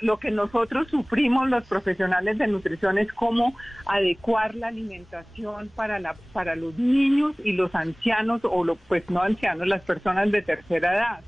Lo que nosotros sufrimos los profesionales de nutrición es cómo adecuar la alimentación para la para los niños y los ancianos o lo, pues no ancianos, las personas de tercera edad.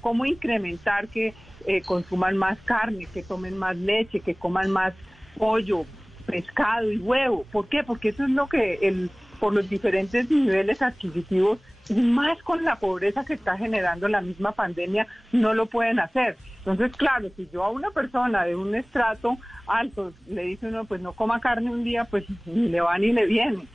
Cómo incrementar que eh, consuman más carne, que tomen más leche, que coman más pollo, pescado y huevo. ¿Por qué? Porque eso es lo que el por los diferentes niveles adquisitivos y más con la pobreza que está generando la misma pandemia, no lo pueden hacer. Entonces, claro, si yo a una persona de un estrato alto le dice uno, pues no coma carne un día, pues ni le va ni le viene.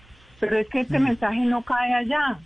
Pero es que este mm. mensaje no cae allá.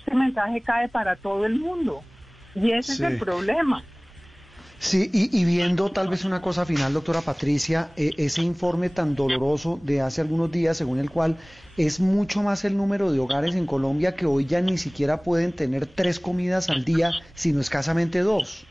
Este mensaje cae para todo el mundo. Y ese es el problema. Sí, y, viendo tal vez una cosa final, doctora Patricia, eh, ese informe tan doloroso de hace algunos días, según el cual es mucho más el número de hogares en Colombia que hoy ya ni siquiera pueden tener tres comidas al día, sino escasamente dos.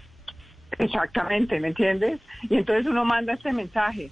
Exactamente, ¿me entiendes? Y entonces uno manda este mensaje.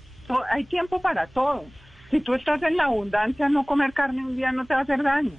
hay tiempo para todo. Si tú estás en la abundancia, no comer carne un día no te va a hacer daño.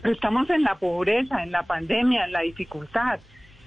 Pero estamos en la pobreza, en la pandemia, en la dificultad.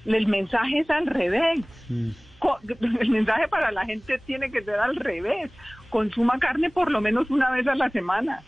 El mensaje es al revés. Mm el mensaje para la gente tiene que ser al revés. Consuma carne por lo menos una vez a la semana.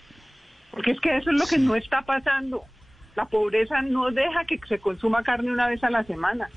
Porque es que eso es lo que no está pasando. La pobreza no deja que se consuma carne una vez a la semana.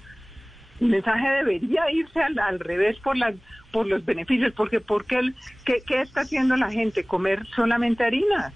El mensaje debería irse al, revés por las por los beneficios, porque porque el, ¿qué, ¿qué está haciendo la gente? Comer solamente harina.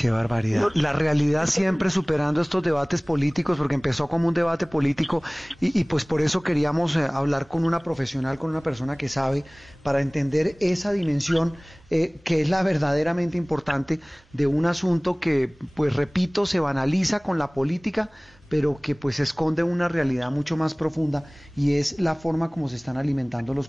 Qué barbaridad. La realidad siempre superando estos debates políticos, porque empezó como un debate político y, pues por eso queríamos eh, hablar con una profesional, con una persona que sabe, para entender esa dimensión eh, que es la verdaderamente importante de un asunto que, pues repito, se banaliza con la política, pero que pues esconde una realidad mucho más profunda y es la forma como se están alimentando los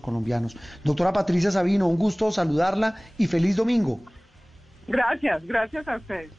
colombianos. Doctora Patricia Sabino, un gusto saludarla y feliz domingo. Gracias, gracias a usted.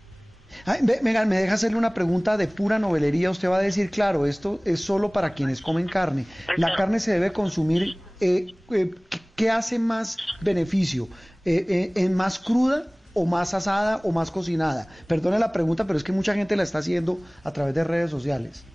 venga, me deja hacerle una pregunta de pura novelería. Usted va a decir, claro, esto es solo para quienes comen carne. La carne se debe consumir, eh, eh, ¿qué hace más beneficio? Eh, ¿En más cruda o más asada o más cocinada? Perdone la pregunta, pero es que mucha gente la está haciendo a través de redes sociales.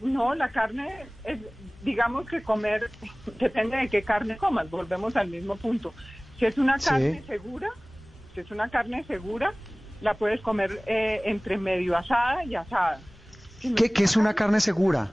no, la carne, es, digamos que comer, depende de qué carne comas, volvemos al mismo punto. Si es una carne segura, es una carne segura, la puedes comer eh, entre medio asada y asada. ¿Qué, es una carne segura?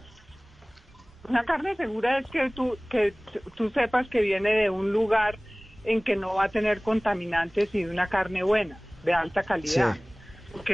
Una carne segura es que tú, que tú sepas que viene de un lugar en que no va a tener contaminantes y de una carne buena, de alta calidad.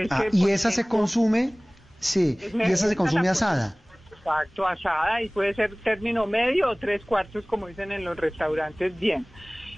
Ah, ¿Y esa se consume? Sí, ¿y esa se consume asada? Exacto, asada y puede ser término medio o tres cuartos como dicen en los restaurantes, bien.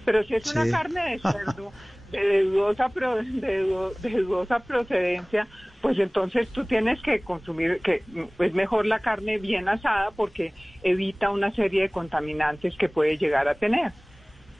Pero si es una Sí. carne de cerdo de dudosa, pro- de, du- de dudosa procedencia, pues entonces tú tienes que consumir, que mm, es mejor la carne bien asada porque evita una serie de contaminantes que puede llegar a tener.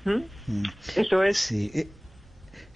¿Mm? Eso es. Sí. eh,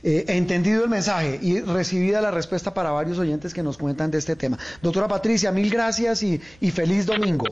eh, entendido el mensaje y recibida la respuesta para varios oyentes que nos cuentan de este tema. Doctora Patricia, mil gracias y, y feliz domingo.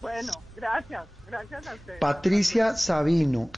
Bueno, gracias, gracias a ustedes. Patricia Sabino,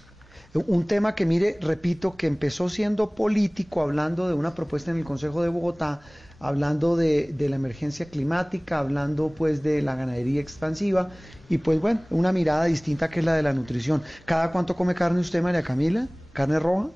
un tema que mire, repito, que empezó siendo político, hablando de una propuesta en el Consejo de Bogotá, hablando de, de la emergencia climática, hablando pues de la ganadería expansiva y pues bueno, una mirada distinta que es la de la nutrición. ¿Cada cuánto come carne usted, María Camila? ¿Carne roja?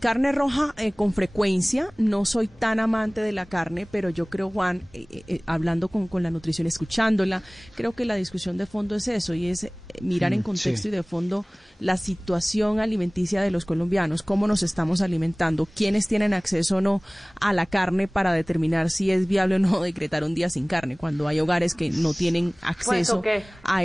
Carne roja eh, con frecuencia, no soy tan amante de la carne, pero yo creo, Juan, eh, eh, hablando con, con la nutrición, escuchándola, creo que la discusión de fondo es eso, y es eh, mirar en Mm, contexto sí. y de fondo la situación alimenticia de los colombianos, cómo nos estamos alimentando, quiénes tienen acceso o no a la carne para determinar si es viable o no decretar un día sin carne, cuando hay hogares que no tienen acceso ¿qué? a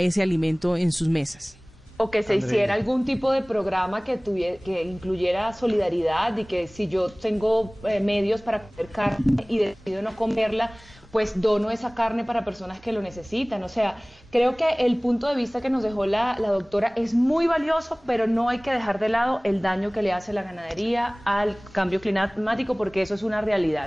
ese alimento en sus mesas. O que se Andrea. hiciera algún tipo de programa que, tuvie- que incluyera solidaridad y que si yo tengo eh, medios para comer carne y decido no comerla, pues dono esa carne para personas que lo necesitan. O sea, creo que el punto de vista que nos dejó la, la doctora es muy valioso, pero no hay que dejar de lado el daño que le hace la ganadería al cambio climático, porque eso es una realidad,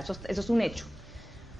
eso, eso es un hecho.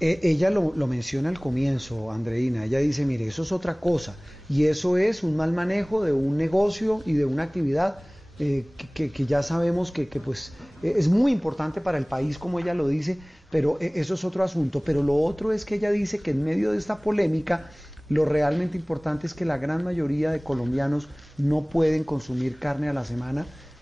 Eh, ella lo, lo menciona al comienzo, Andreina. Ella dice, mire, eso es otra cosa. Y eso es un mal manejo de un negocio y de una actividad eh, que, que- ya sabemos que, que, pues eh, es muy importante para el país, como ella lo dice, pero eh, eso es otro asunto. Pero lo otro es que ella dice que en medio de esta polémica, lo realmente importante es que la gran mayoría de colombianos no pueden consumir carne a la semana,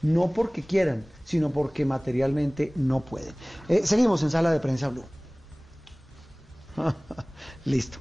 no porque quieran, sino porque materialmente no pueden. Eh, seguimos en sala de prensa Blue. Listo.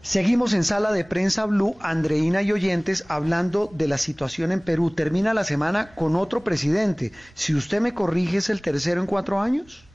Seguimos en sala de prensa Blue, Andreina y oyentes, hablando de la situación en Perú. Termina la semana con otro presidente. Si usted me corrige, ¿es el tercero en cuatro años?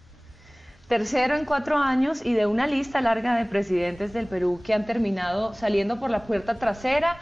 Tercero en cuatro años y de una lista larga de presidentes del Perú que han terminado saliendo por la puerta trasera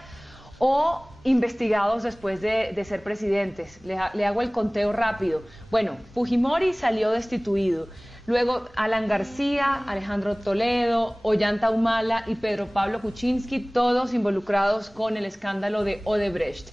o investigados después de, ser presidentes. Le hago el conteo rápido. Bueno, Fujimori salió destituido. Luego Alan García, Alejandro Toledo, Ollanta Humala y Pedro Pablo Kuczynski, todos involucrados con el escándalo de Odebrecht.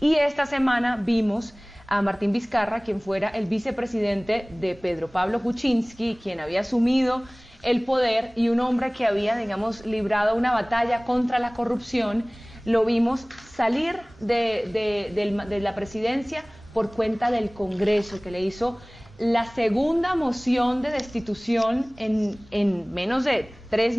Y esta semana vimos a Martín Vizcarra, quien fuera el vicepresidente de Pedro Pablo Kuczynski, quien había asumido el poder y un hombre que había, digamos, librado una batalla contra la corrupción, lo vimos salir de, de- la presidencia por cuenta del Congreso, que le hizo la segunda moción de destitución en, en menos de tres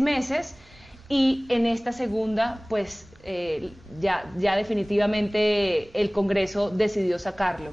meses y en esta segunda, pues eh, ya, ya definitivamente el Congreso decidió sacarlo.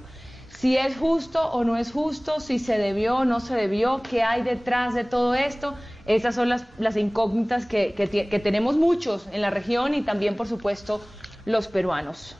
Si es justo o no es justo, si se debió o no se debió, qué hay detrás de todo esto, esas son las, las incógnitas que, que que tenemos muchos en la región y también, por supuesto, los peruanos.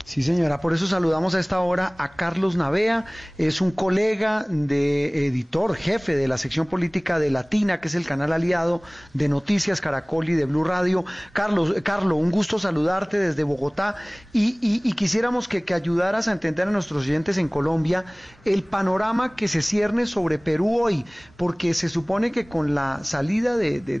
Sí, señora, por eso saludamos a esta hora a Carlos Navea, es un colega de editor, jefe de la sección política de Latina, que es el canal aliado de Noticias Caracol y de Blue Radio. Carlos, Carlos, un gusto saludarte desde Bogotá. Y, y- y quisiéramos que, ayudaras a entender a nuestros oyentes en Colombia el panorama que se cierne sobre Perú hoy, porque se supone que con la salida de- de-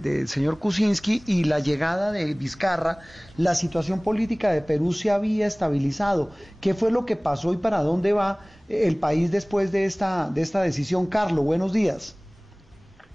del señor Kuczynski y la llegada de Vizcarra, la situación política de Perú se había estabilizado. ¿Qué fue lo que pasó y para dónde va el país después de esta, de esta decisión? Carlos, buenos días.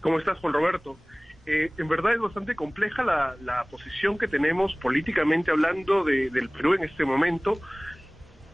¿Cómo estás, Juan Roberto? Eh, en verdad es bastante compleja la, la posición que tenemos políticamente hablando de- del Perú en este momento,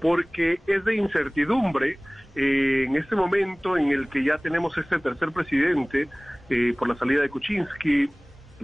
porque es de incertidumbre eh, en este momento en el que ya tenemos este tercer presidente eh, por la salida de Kuczynski,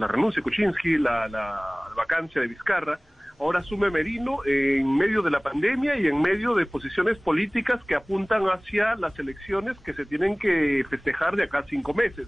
la renuncia de Kuczynski, la, la vacancia de Vizcarra, ahora asume Merino en medio de la pandemia y en medio de posiciones políticas que apuntan hacia las elecciones que se tienen que festejar de acá cinco meses.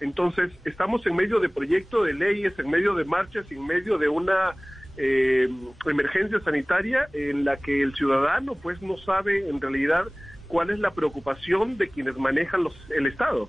Entonces, estamos en medio de proyecto de leyes, en medio de marchas, en medio de una eh, emergencia sanitaria en la que el ciudadano pues no sabe en realidad cuál es la preocupación de quienes manejan los, el Estado.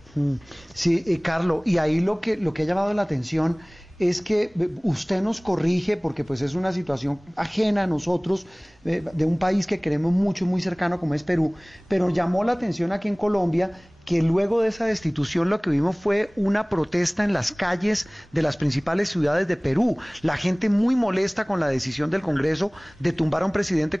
Mm, Sí, eh, Carlos, y ahí lo que, lo que ha llamado la atención es que eh, usted nos corrige, porque pues es una situación ajena a nosotros, eh, de un país que queremos mucho, muy cercano como es Perú, pero llamó la atención aquí en Colombia que luego de esa destitución lo que vimos fue una protesta en las calles de las principales ciudades de Perú. La gente muy molesta con la decisión del Congreso de tumbar a un presidente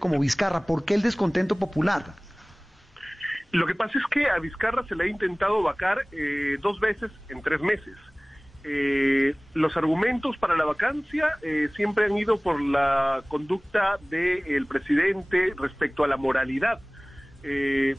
como Vizcarra. ¿Por qué el descontento popular? Lo que pasa es que a Vizcarra se le ha intentado vacar eh, dos veces en tres meses. Eh, los argumentos para la vacancia eh, siempre han ido por la conducta del presidente respecto a la moralidad. Eh,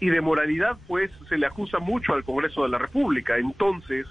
y de moralidad, pues, se le acusa mucho al Congreso de la República. Entonces,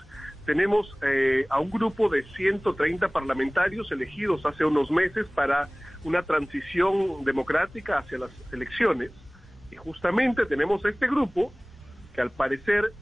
tenemos eh, a un grupo de 130 parlamentarios elegidos hace unos meses para una transición democrática hacia las elecciones. Y justamente tenemos a este grupo que al parecer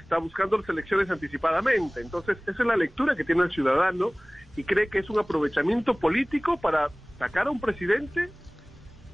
está buscando las elecciones anticipadamente. Entonces, esa es la lectura que tiene el ciudadano y cree que es un aprovechamiento político para sacar a un presidente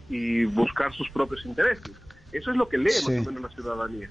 y buscar sus propios intereses. Eso es lo que lee Sí. más o menos la ciudadanía.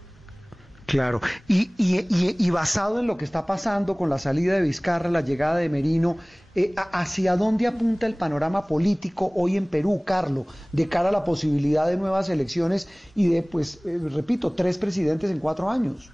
Claro, y, y, y- y basado en lo que está pasando con la salida de Vizcarra, la llegada de Merino, eh, ¿hacia dónde apunta el panorama político hoy en Perú, Carlos, de cara a la posibilidad de nuevas elecciones y de, pues, eh, repito, tres presidentes en cuatro años?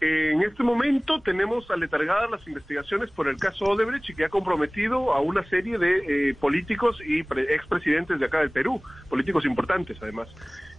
En este momento tenemos aletargadas las investigaciones por el caso Odebrecht que ha comprometido a una serie de eh, políticos y pre- expresidentes de acá del Perú, políticos importantes además.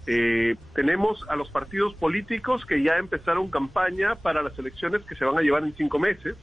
Eh, tenemos a los partidos políticos que ya empezaron campaña para las elecciones que se van a llevar en cinco meses.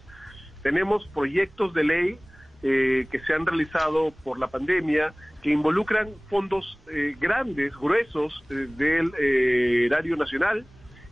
Tenemos proyectos de ley eh, que se han realizado por la pandemia que involucran fondos eh, grandes, gruesos eh, del eh, erario nacional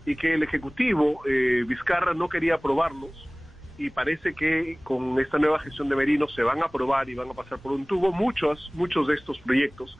y que el Ejecutivo, eh, Vizcarra, no quería aprobarlos y parece que con esta nueva gestión de Merino se van a aprobar y van a pasar por un tubo muchos, muchos de estos proyectos.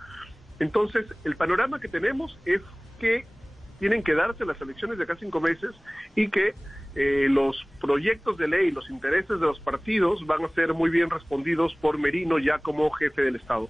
Entonces, el panorama que tenemos es que tienen que darse las elecciones de acá cinco meses y que eh, los proyectos de ley, los intereses de los partidos van a ser muy bien respondidos por Merino ya como jefe del Estado.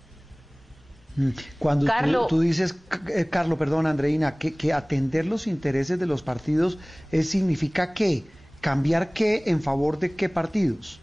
Mm, Cuando tú- Carlo. tú, dices, eh, Carlos, perdón, Andreina, que, que atender los intereses de los partidos eh, significa qué? ¿Cambiar qué en favor de qué partidos?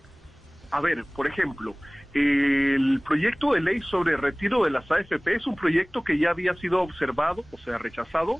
A ver, por ejemplo, el proyecto de ley sobre retiro de las AFP es un proyecto que ya había sido observado, o sea, rechazado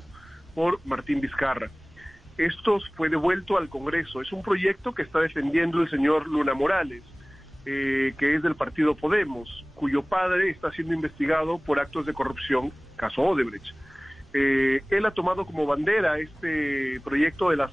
por Martín Vizcarra. Esto fue devuelto al Congreso. Es un proyecto que está defendiendo el señor Luna Morales, eh, que es del partido Podemos, cuyo padre está siendo investigado por actos de corrupción, caso Odebrecht. Eh, él ha tomado como bandera este proyecto de las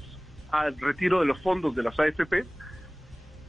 al retiro de los fondos de las AFP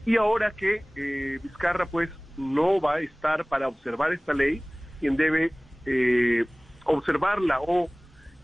y ahora que eh, Vizcarra pues no va a estar para observar esta ley, quien debe eh, observarla o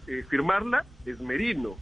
eh, firmarla es Merino.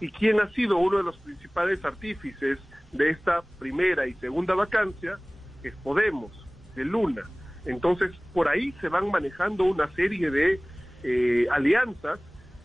Y quien ha sido uno de los principales artífices de esta primera y segunda vacancia es Podemos, de Luna. Entonces, por ahí se van manejando una serie de eh, alianzas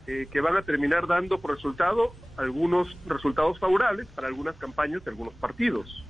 eh, que van a terminar dando por resultado algunos resultados favorables para algunas campañas de algunos partidos.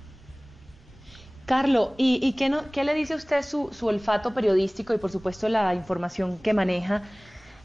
Carlos, ¿y, qué, le dice usted su, olfato periodístico y por supuesto la información que maneja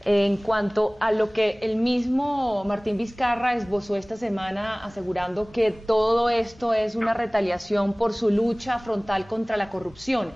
en cuanto a lo que el mismo Martín Vizcarra esbozó esta semana asegurando que todo esto es una retaliación por su lucha frontal contra la corrupción?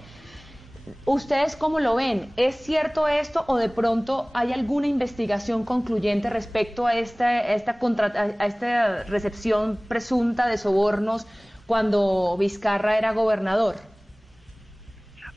¿Ustedes cómo lo ven? ¿Es cierto esto o de pronto hay alguna investigación concluyente respecto a esta, a esta recepción presunta de sobornos cuando Vizcarra era gobernador?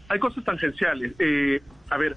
Hay cosas tangenciales. Eh, a ver,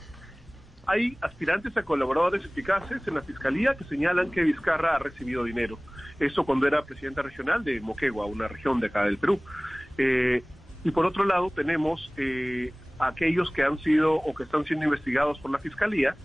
hay aspirantes a colaboradores eficaces en la fiscalía que señalan que Vizcarra ha recibido dinero. Eso cuando era presidenta regional de Moquegua, una región de acá del Perú. Eh, y por otro lado tenemos eh, aquellos que han sido o que están siendo investigados por la fiscalía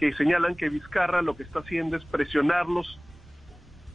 que señalan que Vizcarra lo que está haciendo es presionarlos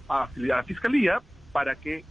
a, a la fiscalía para que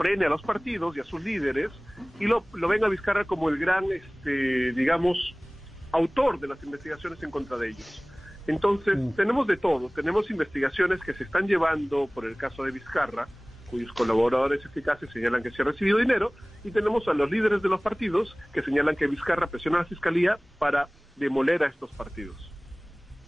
frene a los partidos y a sus líderes y lo, lo ven a Vizcarra como el gran, este, digamos, autor de las investigaciones en contra de ellos. Entonces, tenemos de todo. Tenemos investigaciones que se están llevando por el caso de Vizcarra, cuyos colaboradores eficaces señalan que se ha recibido dinero, y tenemos a los líderes de los partidos que señalan que Vizcarra presiona a la fiscalía para demoler a estos partidos.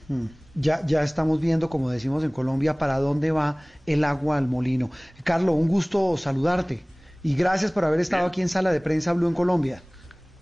Mm. Ya, ya estamos viendo, como decimos en Colombia, para dónde va el agua al molino. Carlos, un gusto saludarte y gracias por haber estado aquí en Sala de Prensa Blue en Colombia.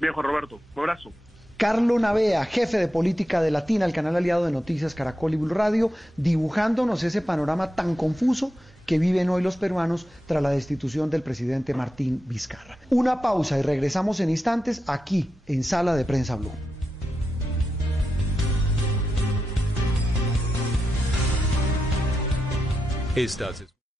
Bien, Juan Roberto, un abrazo. Carlos Navea, jefe de política de Latina, el canal aliado de noticias Caracol y Blue Radio, dibujándonos ese panorama tan confuso que viven hoy los peruanos tras la destitución del presidente Martín Vizcarra. Una pausa y regresamos en instantes aquí en Sala de Prensa Blue.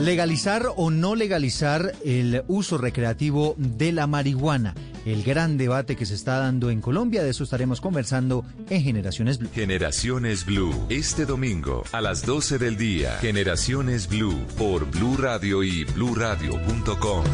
Legalizar o no legalizar el uso recreativo de la marihuana. El gran debate que se está dando en Colombia, de eso estaremos conversando en Generaciones Blue. Generaciones Blue, este domingo a las 12 del día. Generaciones Blue por Blue Radio y bluradio.com.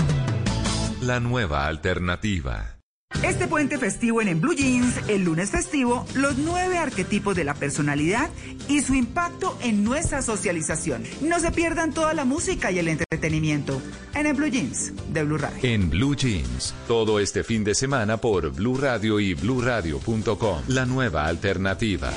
La nueva alternativa. Este puente festivo en, en Blue Jeans, el lunes festivo, los nueve arquetipos de la personalidad y su impacto en nuestra socialización. No se pierdan toda la música y el entretenimiento en, en Blue Jeans de Blue Radio. En Blue Jeans, todo este fin de semana por Blue Radio y bluradio.com. La nueva alternativa.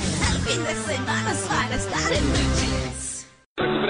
Para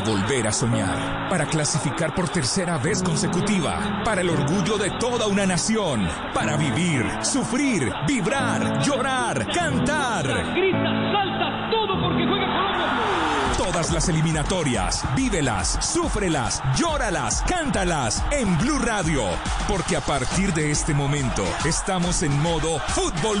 volver a soñar, para clasificar por tercera vez consecutiva, para el orgullo de toda una nación, para vivir, sufrir, vibrar, llorar, cantar. Grita, salta, todo porque juega Colombia. Todas las eliminatorias, vívelas, súfrelas, llóralas, cántalas en Blue Radio, porque a partir de este momento estamos en modo fútbol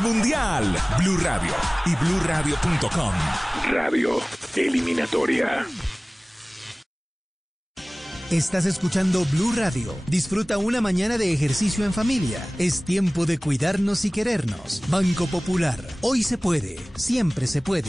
mundial. Blue Radio y bluradio.com. Radio Eliminatoria. Estás escuchando Blue Radio. Disfruta una mañana de ejercicio en familia. Es tiempo de cuidarnos y querernos. Banco Popular. Hoy se puede. Siempre se puede.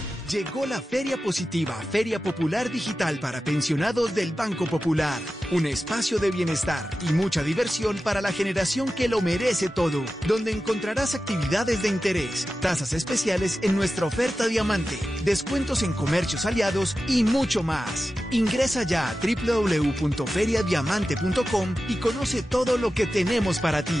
Llegó la Feria Positiva, Feria Popular Digital para pensionados del Banco Popular. Un espacio de bienestar y mucha diversión para la generación que lo merece todo, donde encontrarás actividades de interés, tasas especiales en nuestra oferta diamante, descuentos en comercios aliados y mucho más. Ingresa ya a www.feriadiamante.com y conoce todo lo que tenemos para ti.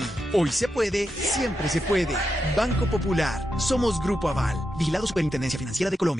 Hoy se puede, siempre se puede. Banco Popular. Somos Grupo Aval. Vigilado Superintendencia Financiera de Colombia.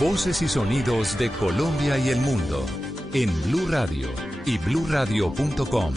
Voces y sonidos de Colombia y el mundo en Blue Radio y bluradio.com,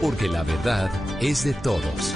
porque la verdad es de todos.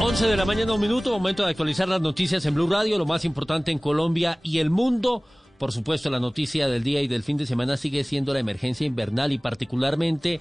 11 de la mañana, un minuto, momento de actualizar las noticias en Blue Radio, lo más importante en Colombia y el mundo. Por supuesto, la noticia del día y del fin de semana sigue siendo la emergencia invernal y particularmente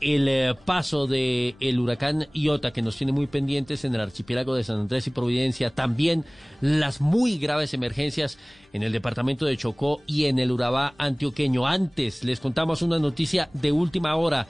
el eh, paso del el huracán Iota que nos tiene muy pendientes en el archipiélago de San Andrés y Providencia, también las muy graves emergencias en el departamento de Chocó y en el Urabá antioqueño. Antes les contamos una noticia de última hora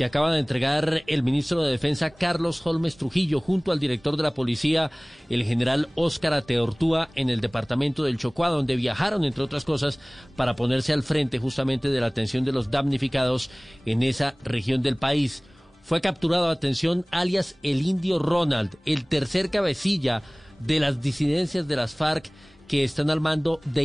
que acaba de entregar el ministro de Defensa Carlos Holmes Trujillo junto al director de la policía, el general Óscar Ateortúa, en el departamento del Chocó, donde viajaron, entre otras cosas, para ponerse al frente justamente de la atención de los damnificados en esa región del país. Fue capturado, atención, alias el indio Ronald, el tercer cabecilla de las disidencias de las FARC que están al mando de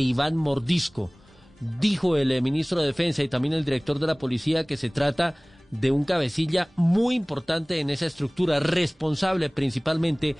Iván Mordisco. Dijo el eh, ministro de Defensa y también el director de la policía que se trata de un cabecilla muy importante en esa estructura, responsable principalmente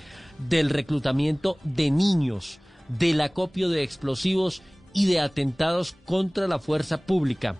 del reclutamiento de niños, del acopio de explosivos y de atentados contra la fuerza pública.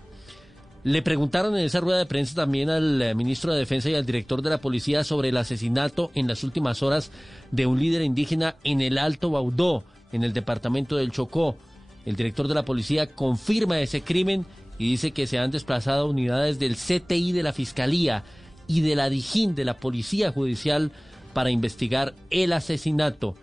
Le preguntaron en esa rueda de prensa también al eh, ministro de Defensa y al director de la policía sobre el asesinato en las últimas horas de un líder indígena en el Alto Baudó, en el departamento del Chocó. El director de la policía confirma ese crimen y dice que se han desplazado unidades del CTI de la Fiscalía y de la DIJÍN de la Policía Judicial para investigar el asesinato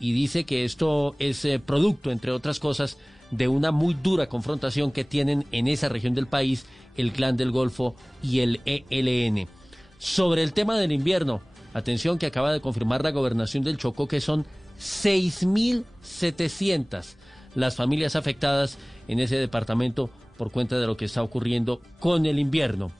y dice que esto es eh, producto, entre otras cosas, de una muy dura confrontación que tienen en esa región del país el Clan del Golfo y el ELN. Sobre el tema del invierno, atención que acaba de confirmar la gobernación del Chocó que son 6.700 las familias afectadas en ese departamento por cuenta de lo que está ocurriendo con el invierno.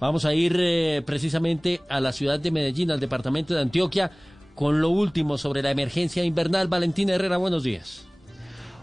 Vamos a ir eh, precisamente a la ciudad de Medellín, al departamento de Antioquia, con lo último sobre la emergencia invernal. Valentina Herrera, buenos días.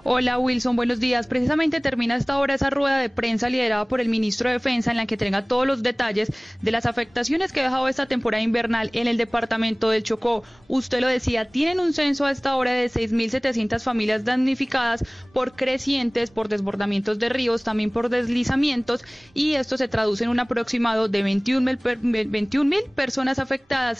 Hola Wilson, buenos días. Precisamente termina esta hora esa rueda de prensa liderada por el ministro de Defensa en la que tenga todos los detalles de las afectaciones que ha dejado esta temporada invernal en el departamento del Chocó. Usted lo decía, tienen un censo a esta hora de 6.700 familias damnificadas por crecientes, por desbordamientos de ríos, también por deslizamientos y esto se traduce en un aproximado de 21 mil personas afectadas.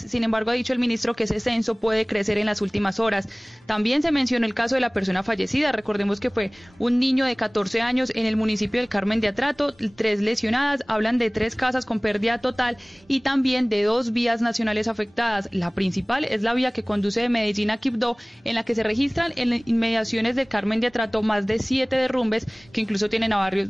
Sin embargo, ha dicho el ministro que ese censo puede crecer en las últimas horas. También se mencionó el caso de la persona fallecida. Que fue un niño de 14 años en el municipio del Carmen de Atrato, tres lesionadas, hablan de tres casas con pérdida total y también de dos vías nacionales afectadas. La principal es la vía que conduce de Medellín a Quibdó, en la que se registran en inmediaciones del Carmen de Atrato más de siete derrumbes que incluso tienen varios,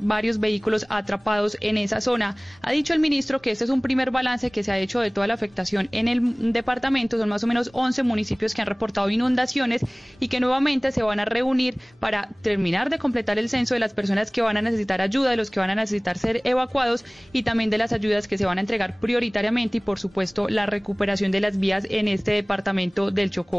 varios vehículos atrapados en esa zona. Ha dicho el ministro que este es un primer balance que se ha hecho de toda la afectación en el departamento. Son más o menos 11 municipios que han reportado inundaciones y que nuevamente se van a reunir para para terminar de completar el censo de las personas que van a necesitar ayuda, de los que van a necesitar ser evacuados y también de las ayudas que se van a entregar prioritariamente y por supuesto la recuperación de las vías en este departamento del Chocó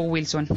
Wilson.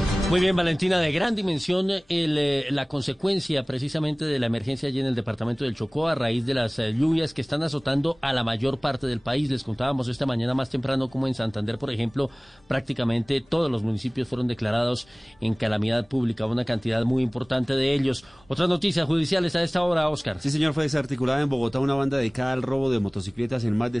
Muy bien, Valentina, de gran dimensión eh, la consecuencia precisamente de la emergencia allí en el departamento del Chocó a raíz de las eh, lluvias que están azotando a la mayor parte del país. Les contábamos esta mañana más temprano como en Santander, por ejemplo, prácticamente todos los municipios fueron declarados en calamidad pública, una cantidad muy importante de ellos. Otras noticias judiciales a esta hora, Oscar. Sí, señor, fue desarticulada en Bogotá una banda dedicada al robo de motocicletas en más de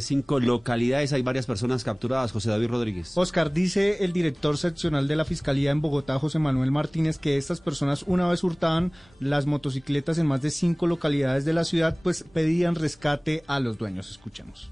cinco localidades. Hay varias personas capturadas. José David Rodríguez. Oscar, dice el director seccional de la Fiscalía en Bogotá, José Manuel Martínez, que estas personas, una vez hurtaban las motocicletas en más de cinco localidades de la ciudad, pues pedían rescate a los dueños. Escuchemos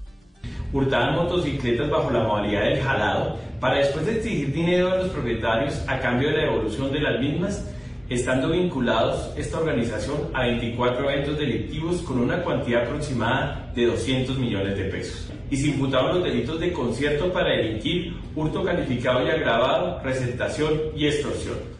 hurtaban motocicletas bajo la modalidad del jalado para después de exigir dinero a los propietarios a cambio de la devolución de las mismas estando vinculados esta organización a 24 eventos delictivos con una cuantía aproximada de 200 millones de pesos. Y se imputaron los delitos de concierto para delinquir, hurto calificado y agravado, presentación y extorsión.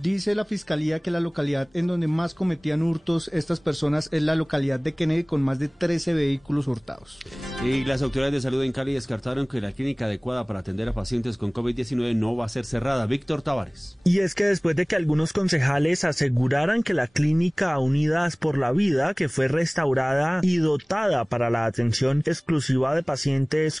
Dice la fiscalía que la localidad en donde más cometían hurtos estas personas es la localidad de Kennedy con más de 13 vehículos hurtados. Y las autoridades de salud en Cali descartaron que la clínica adecuada para atender a pacientes con COVID-19 no va a ser cerrada. Víctor Tavares. Y es que después de que algunos concejales aseguraran que la clínica Unidas por la Vida, que fue restaurada y dotada para la atención exclusiva de pacientes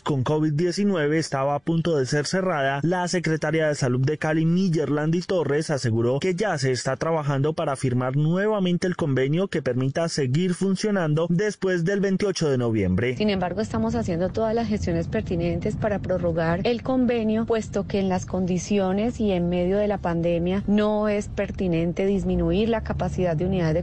con COVID-19, estaba a punto de ser cerrada, la secretaria de salud de Cali, Millerlandi Torres, aseguró que ya se está trabajando para firmar nuevamente el convenio que permita seguir funcionando después del 28 de noviembre. Sin embargo, estamos haciendo todas las gestiones pertinentes para prorrogar el convenio, puesto que en las condiciones y en medio de la pandemia no es pertinente disminuir la capacidad de unidades de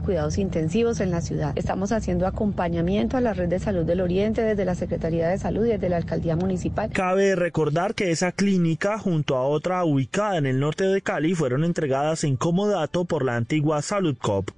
cuidados intensivos en la ciudad. Estamos haciendo acompañamiento a la red de salud del Oriente desde la Secretaría de Salud y desde la Alcaldía Municipal. Cabe recordar que esa clínica, junto a otra ubicada en el norte de Cali, fueron entregadas en comodato por la antigua Salud Cop.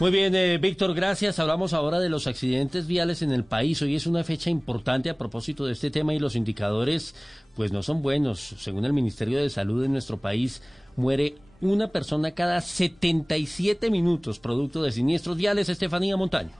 Muy bien, eh, Víctor, gracias. Hablamos ahora de los accidentes viales en el país. Hoy es una fecha importante a propósito de este tema y los indicadores pues no son buenos. Según el Ministerio de Salud en nuestro país, muere una persona cada 77 minutos producto de siniestros viales. Estefanía Montaño.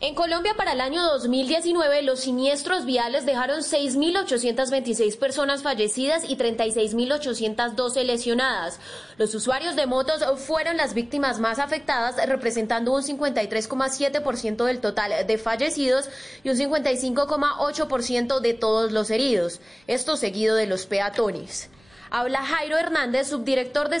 En Colombia para el año 2019 los siniestros viales dejaron 6.826 personas fallecidas y 36.812 lesionadas. Los usuarios de motos fueron las víctimas más afectadas, representando un 53,7% del total de fallecidos y un 55,8% de todos los heridos. Esto seguido de los peatones. Habla Jairo Hernández, subdirector de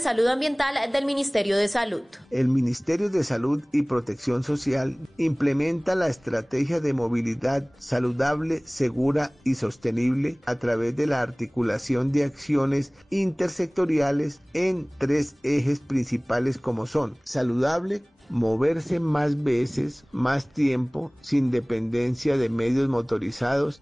Salud Ambiental del Ministerio de Salud. El Ministerio de Salud y Protección Social implementa la estrategia de movilidad saludable, segura y sostenible a través de la articulación de acciones intersectoriales en tres ejes principales como son saludable, moverse más veces, más tiempo, sin dependencia de medios motorizados.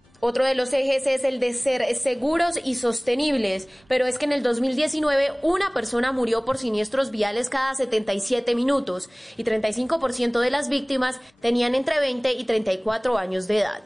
Otro de los ejes es el de ser seguros y sostenibles, pero es que en el 2019 una persona murió por siniestros viales cada 77 minutos y 35% de las víctimas tenían entre 20 y 34 años de edad.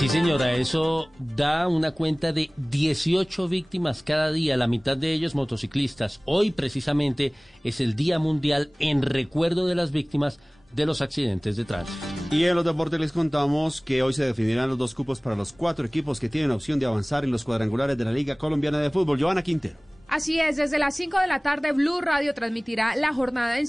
Sí, señora, eso da una cuenta de 18 víctimas cada día, la mitad de ellos motociclistas. Hoy precisamente es el Día Mundial en recuerdo de las víctimas de los accidentes de tránsito. Y en los deportes les contamos que hoy se definirán los dos cupos para los cuatro equipos que tienen opción de avanzar en los cuadrangulares de la Liga Colombiana de Fútbol. Joana Quintero. Así es, desde las 5 de la tarde Blue Radio transmitirá la jornada en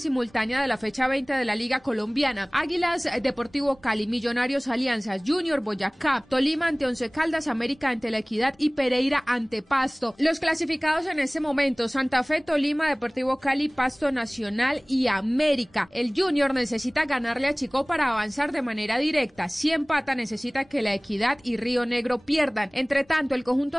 simultánea de la fecha 20 de la Liga Colombiana. Águilas, Deportivo Cali, Millonarios Alianzas, Junior Boyacá, Tolima ante Once Caldas, América ante La Equidad y Pereira ante Pasto. Los clasificados en este momento, Santa Fe, Tolima, Deportivo Cali, Pasto Nacional y América. El Junior necesita ganarle a Chico para avanzar de manera directa. Si empata, necesita que La Equidad y Río Negro pierdan. Entre tanto, el conjunto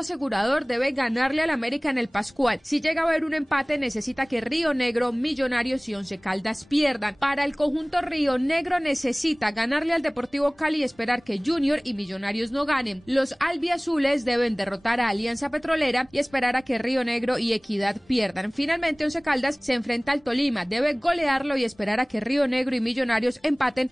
asegurador debe ganarle al América en el Pascual. Si llega a haber un empate, necesita que Río Negro, Millonarios y Once Caldas pierdan. Para el conjunto Río Negro necesita ganarle al Deportivo Cali y esperar que Junior y Millonarios no ganen. Los albiazules deben derrotar a Alianza Petrolera y esperar a que Río Negro y Equidad pierdan. Finalmente, Once Caldas se enfrenta al Tolima, debe golearlo y esperar a que Río Negro y Millonarios empaten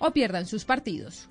o pierdan sus partidos.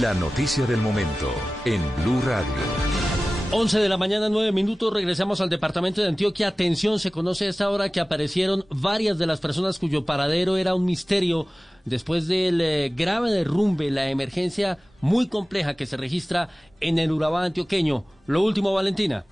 La noticia del momento en Blue Radio. 11 de la mañana, 9 minutos, regresamos al departamento de Antioquia. Atención, se conoce a esta hora que aparecieron varias de las personas cuyo paradero era un misterio después del eh, grave derrumbe, la emergencia muy compleja que se registra en el Urabá antioqueño. Lo último, Valentina.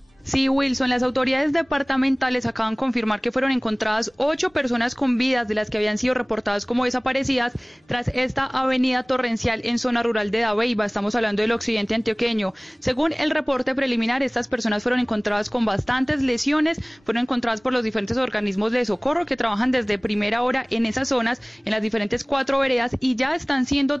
Sí, Wilson, las autoridades departamentales acaban de confirmar que fueron encontradas ocho personas con vidas de las que habían sido reportadas como desaparecidas tras esta avenida torrencial en zona rural de Dabeiba. Estamos hablando del occidente antioqueño. Según el reporte preliminar, estas personas fueron encontradas con bastantes lesiones, fueron encontradas por los diferentes organismos de socorro que trabajan desde primera hora en esas zonas, en las diferentes cuatro veredas y ya están siendo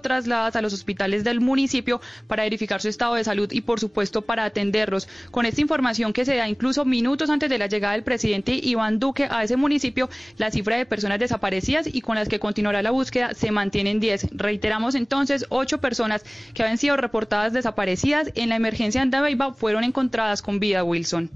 trasladadas a los hospitales del municipio para verificar su estado de salud y, por supuesto, para atenderlos. Con esta información que se da incluso minutos antes de la llegada del presidente Iván Duque a ese municipio, la cifra de personas desaparecidas y con las que continuará la búsqueda se mantiene en 10. Reiteramos entonces, ocho personas que habían sido reportadas desaparecidas en la emergencia en fueron encontradas con vida, Wilson.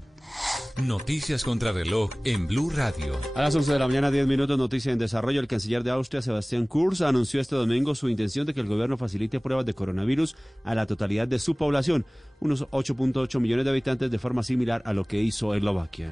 Noticias contra reloj en Blue Radio. A las 11 de la mañana, 10 minutos, noticia en desarrollo. El canciller de Austria, Sebastián Kurz, anunció este domingo su intención de que el gobierno facilite pruebas de coronavirus a la totalidad de su población, unos 8.8 millones de habitantes, de forma similar a lo que hizo Eslovaquia.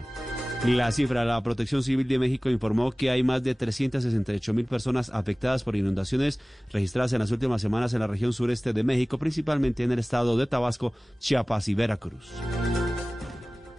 La cifra, la Protección Civil de México informó que hay más de 368 mil personas afectadas por inundaciones registradas en las últimas semanas en la región sureste de México, principalmente en el estado de Tabasco, Chiapas y Veracruz.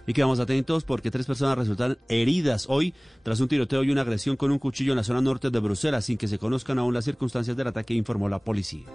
Y quedamos atentos porque tres personas resultaron heridas hoy tras un tiroteo y una agresión con un cuchillo en la zona norte de Bruselas sin que se conozcan aún las circunstancias del ataque, informó la policía.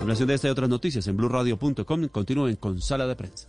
Hablación de esta y otras noticias en blurradio.com. Continúen con Sala de Prensa.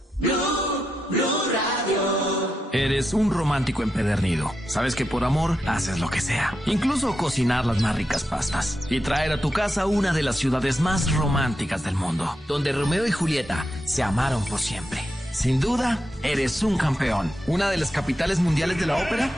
Eres un romántico empedernido. Sabes que por amor haces lo que sea. Incluso cocinar las más ricas pastas. Y traer a tu casa una de las ciudades más románticas del mundo. Donde Romeo y Julieta se amaron por siempre. Sin duda, eres un campeón. Una de las capitales mundiales de la ópera.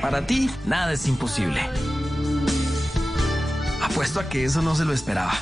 Para ti, nada es imposible. Apuesto a que eso no se lo esperaba.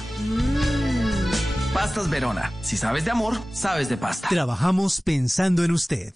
Pastas Verona. Si sabes de amor, sabes de pasta. Trabajamos pensando en usted.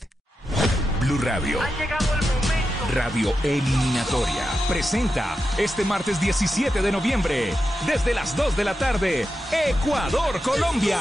Blue Radio. Radio Eliminatoria presenta este martes 17 de noviembre, desde las 2 de la tarde, Ecuador-Colombia.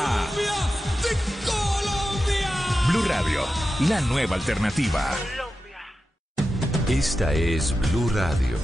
Blue Radio, la nueva alternativa. Esta es Blue Radio.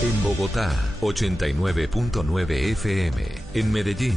En Bogotá, 89.9 FM. En Medellín,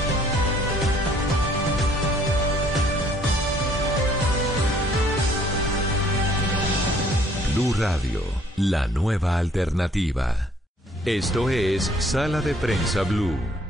Blue Radio, la nueva alternativa. Esto es Sala de Prensa Blue.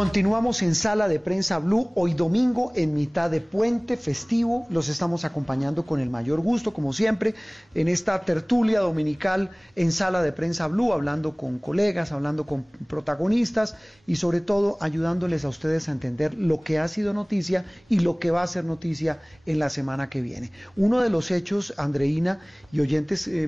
Continuamos en Sala de Prensa Blue, hoy domingo en mitad de puente festivo. Los estamos acompañando con el mayor gusto, como siempre, en esta tertulia dominical en Sala de Prensa Blue, hablando con colegas, hablando con protagonistas y sobre todo ayudándoles a ustedes a entender lo que ha sido noticia y lo que va a ser noticia en la semana que viene. Uno de los hechos, Andreina y oyentes, eh,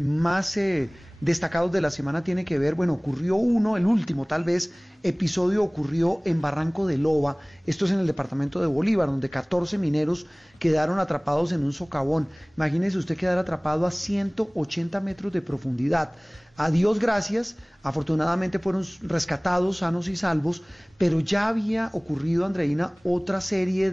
más... Eh, destacados de la semana tiene que ver, bueno, ocurrió uno, el último tal vez episodio ocurrió en Barranco de Loba, esto es en el departamento de Bolívar, donde 14 mineros quedaron atrapados en un socavón. Imagínese usted quedar atrapado a 180 metros de profundidad. A Dios gracias, afortunadamente fueron rescatados sanos y salvos, pero ya había ocurrido, Andreina, otra serie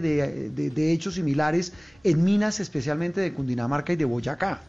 de, de hechos similares en minas, especialmente de Cundinamarca y de Boyacá.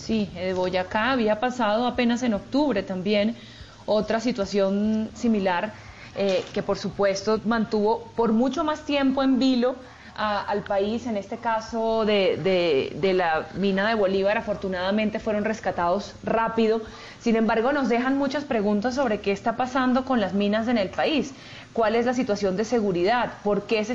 Sí, de Boyacá había pasado apenas en octubre también otra situación similar eh, que por supuesto mantuvo por mucho más tiempo en vilo al país, en este caso de, de, la mina de Bolívar, afortunadamente fueron rescatados rápido. Sin embargo, nos dejan muchas preguntas sobre qué está pasando con las minas en el país, cuál es la situación de seguridad, por qué se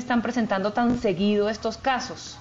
están presentando tan seguido estos casos.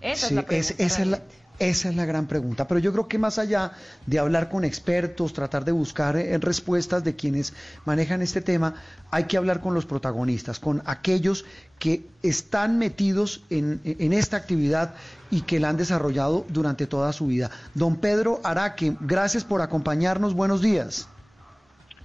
Esa es la pregunta. esa es la esa es la gran pregunta. Pero yo creo que más allá de hablar con expertos, tratar de buscar eh, respuestas de quienes manejan este tema, hay que hablar con los protagonistas, con aquellos que están metidos en, esta actividad y que la han desarrollado durante toda su vida. Don Pedro Araque, gracias por acompañarnos. Buenos días.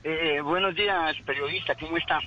Eh, buenos días, periodista. ¿Cómo está?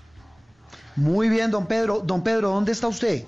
Muy bien, don Pedro. Don Pedro, ¿dónde está usted?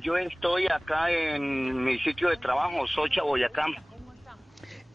Yo estoy acá en mi sitio de trabajo, Socha, Boyacá.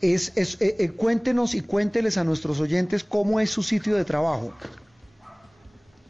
Es, es eh, eh, cuéntenos y cuénteles a nuestros oyentes cómo es su sitio de trabajo.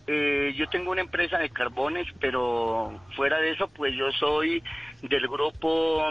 Eh, yo tengo una empresa de carbones, pero fuera de eso, pues yo soy del grupo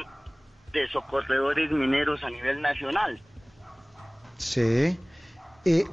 de socorredores mineros a nivel nacional. Sí.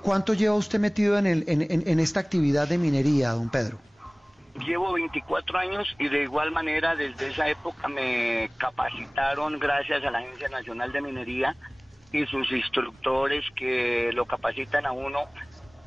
¿Cuánto lleva usted metido en, el, en, en esta actividad de minería, don Pedro? Llevo 24 años y de igual manera desde esa época me capacitaron gracias a la Agencia Nacional de Minería y sus instructores que lo capacitan a uno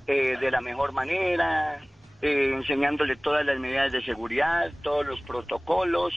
eh, de la mejor manera, eh, enseñándole todas las medidas de seguridad, todos los protocolos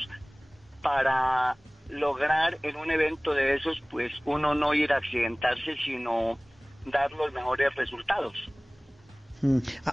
para lograr en un evento de esos pues uno no ir a accidentarse sino dar los mejores resultados.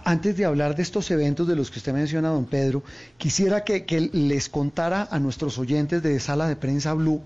Antes de hablar de estos eventos de los que usted menciona, don Pedro, quisiera que, les contara a nuestros oyentes de Sala de Prensa Blue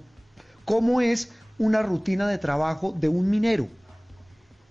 cómo es una rutina de trabajo de un minero.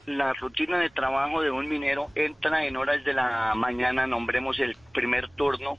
La rutina de trabajo de un minero entra en horas de la mañana, nombremos el primer turno,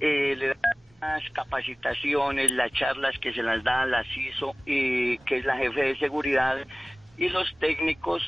eh, le dan las capacitaciones, las charlas que se las da la CISO, que es la jefe de seguridad, y los técnicos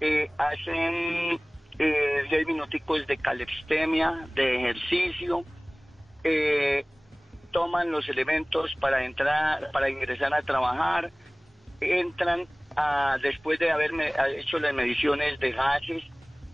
eh, hacen eh, 10 minuticos de calextemia, de ejercicio, eh, toman los elementos para entrar, para ingresar a trabajar, entran a, después de haber hecho las mediciones de gases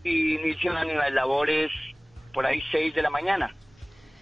y inician las labores por ahí 6 de la mañana.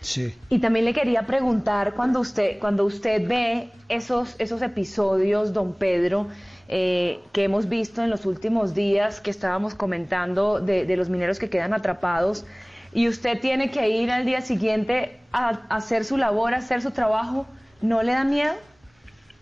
Sí. Y también le quería preguntar cuando usted cuando usted ve esos esos episodios, don Pedro, eh, que hemos visto en los últimos días que estábamos comentando de, los mineros que quedan atrapados y usted tiene que ir al día siguiente a, hacer su labor, a hacer su trabajo, ¿no le da miedo?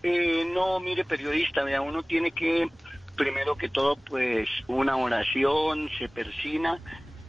Eh, no, mire periodista, uno tiene que, primero que todo, pues una oración, se persina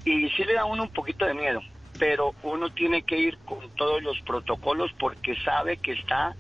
y sí le da uno un poquito de miedo, pero uno tiene que ir con todos los protocolos porque sabe que está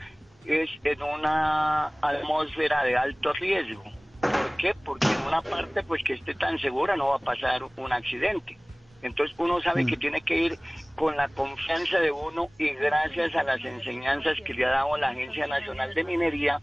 es en una atmósfera de alto riesgo. ¿Por qué? Porque en una parte pues que esté tan segura no va a pasar un accidente. Entonces uno sabe que mm. tiene que ir con la confianza de uno y gracias a las enseñanzas que le ha dado la Agencia Nacional de Minería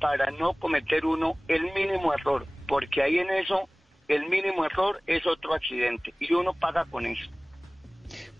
para no cometer uno el mínimo error, porque ahí en eso el mínimo error es otro accidente y uno paga con eso.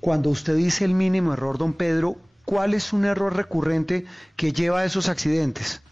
Cuando usted dice el mínimo error, don Pedro, ¿cuál es un error recurrente que lleva a esos accidentes?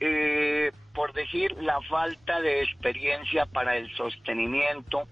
Eh, por decir, la falta de experiencia para el sostenimiento,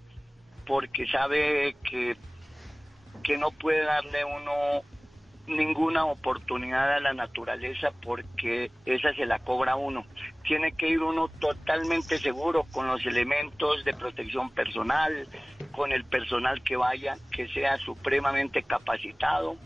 porque sabe que, que no puede darle uno ninguna oportunidad a la naturaleza porque esa se la cobra uno. Tiene que ir uno totalmente seguro con los elementos de protección personal, con el personal que vaya, que sea supremamente capacitado,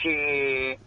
que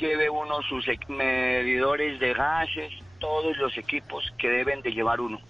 lleve uno sus medidores de gases, todos los equipos que deben de llevar uno.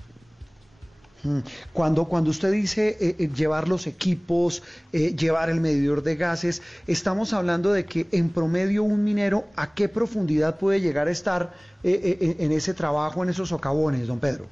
Mm. Cuando, cuando usted dice eh, eh, llevar los equipos, eh, llevar el medidor de gases, estamos hablando de que en promedio un minero, ¿a qué profundidad puede llegar a estar eh, eh, en ese trabajo, en esos socavones, don Pedro?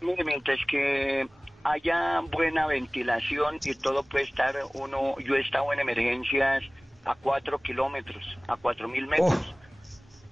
Mire, mientras que haya buena ventilación y todo puede estar uno, yo he estado en emergencias a cuatro kilómetros, a cuatro mil metros,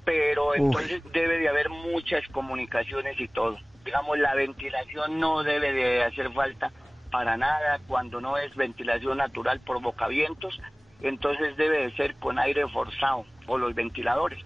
pero entonces debe de haber muchas comunicaciones y todo. Digamos, la ventilación no debe de hacer falta para nada cuando no es ventilación natural por bocavientos, entonces debe de ser con aire forzado o los ventiladores.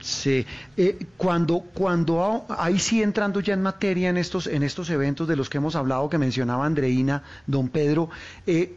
Sí, eh, cuando, cuando ahí sí entrando ya en materia en estos, en estos eventos de los que hemos hablado, que mencionaba Andreina, don Pedro, eh,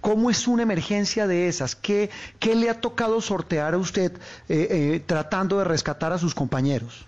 ¿cómo es una emergencia de esas? ¿Qué, qué le ha tocado sortear a usted eh, eh, tratando de rescatar a sus compañeros?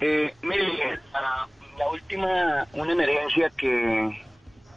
Eh, mire, la, la última, una emergencia que,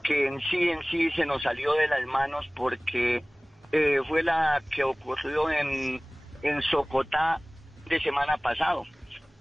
que en sí, en sí se nos salió de las manos porque eh, fue la que ocurrió en, en Socotá de semana pasado.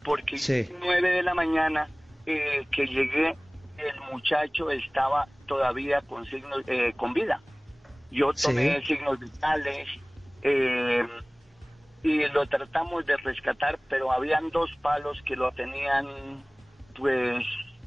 Porque Sí. nueve de la mañana eh, que llegué, el muchacho estaba todavía con signos, eh, con vida. Yo tomé Sí. signos vitales, eh, y lo tratamos de rescatar, pero habían dos palos que lo tenían pues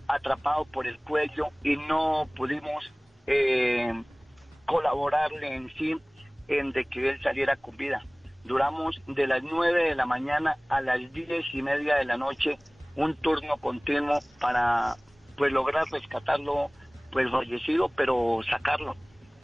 atrapado por el cuello y no pudimos eh, colaborarle en sí en de que él saliera con vida. Duramos de las 9 de la mañana a las diez y media de la noche un turno continuo para pues lograr rescatarlo pues fallecido pero sacarlo.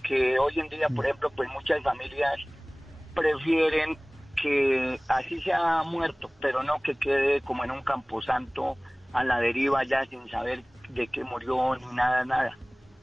Que hoy en día por ejemplo pues muchas familias prefieren que así sea muerto, pero no que quede como en un camposanto a la deriva ya sin saber de qué murió ni nada, nada.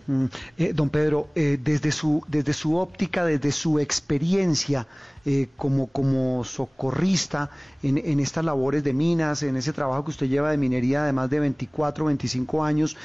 Mm, eh, don Pedro, eh, desde su desde su óptica, desde su experiencia eh, como como socorrista en, en estas labores de minas, en ese trabajo que usted lleva de minería de más de 24, 25 años,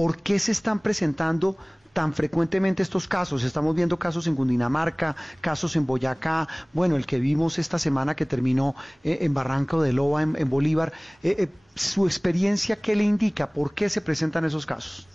¿por qué se están presentando tan frecuentemente estos casos? Estamos viendo casos en Cundinamarca, casos en Boyacá, bueno, el que vimos esta semana que terminó eh, en Barranco de Loba, en, Bolívar. Eh, eh, ¿Su experiencia qué le indica? ¿Por qué se presentan esos casos?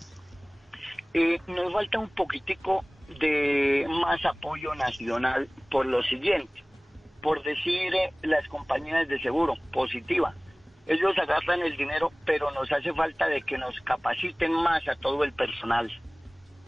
Eh, nos falta un poquitico de más apoyo nacional por lo siguiente, por decir las compañías de seguro, positiva. Ellos agarran el dinero, pero nos hace falta de que nos capaciten más a todo el personal.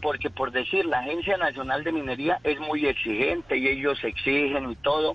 Porque por decir, la Agencia Nacional de Minería es muy exigente y ellos exigen y todo.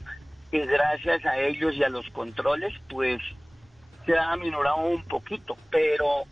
Y gracias a ellos y a los controles, pues se ha minorado un poquito, pero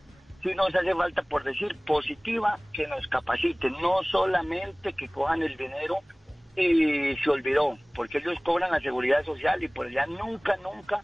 sí nos hace falta, por decir, positiva, que nos capaciten, no solamente que cojan el dinero y se olvidó, porque ellos cobran la seguridad social y por allá nunca, nunca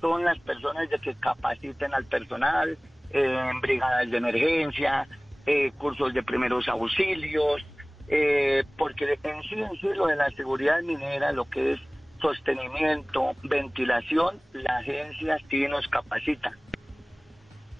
son las personas de que capaciten al personal en brigadas de emergencia, eh, cursos de primeros auxilios, eh, porque en sí, en sí lo de la seguridad minera, lo que es sostenimiento, ventilación, la agencia sí nos capacita.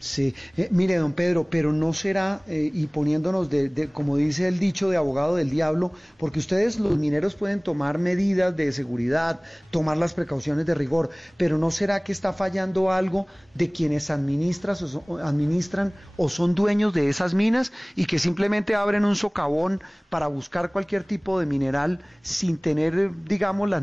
Sí, Eh, mire, don Pedro, pero no será, eh, y poniéndonos, de, de- como dice el dicho de abogado del diablo, porque ustedes, los mineros, pueden tomar medidas de seguridad, tomar las precauciones de rigor, pero no será que está fallando algo de quienes administras o son- administran o son dueños de esas minas y que simplemente abren un socavón para buscar cualquier tipo de mineral sin tener, digamos, las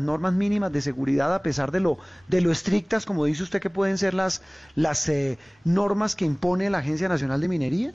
normas mínimas de seguridad, a pesar de lo, de lo estrictas, como dice usted, que pueden ser las, las eh, normas que impone la Agencia Nacional de Minería?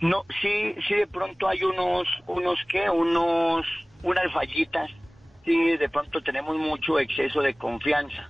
No, sí, sí de pronto hay unos, unos que, unos, unas fallitas, sí de pronto tenemos mucho exceso de confianza,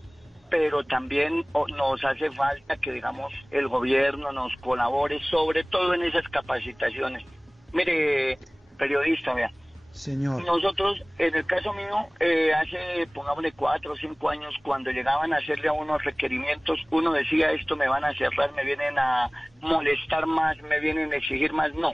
pero también oh, nos hace falta que digamos el gobierno nos colabore, sobre todo en esas capacitaciones. Mire, periodista, vea, Señor. nosotros, en el caso mío, eh, hace, pongámosle, cuatro o cinco años, cuando llegaban a hacerle a unos requerimientos, uno decía, esto me van a cerrar, me vienen a molestar más, me vienen a exigir más. No,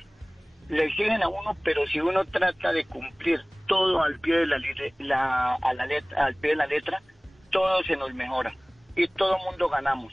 le exigen a uno, pero si uno trata de cumplir todo al pie de la, la- a la letra, al pie de la letra, todo se nos mejora y todo mundo ganamos.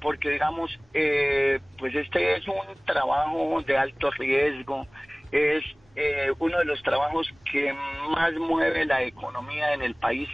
Porque digamos, eh, pues este es un trabajo de alto riesgo, es eh, uno de los trabajos que más mueve la economía en el país,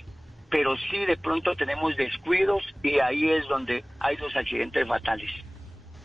pero sí de pronto tenemos descuidos y ahí es donde hay los accidentes fatales.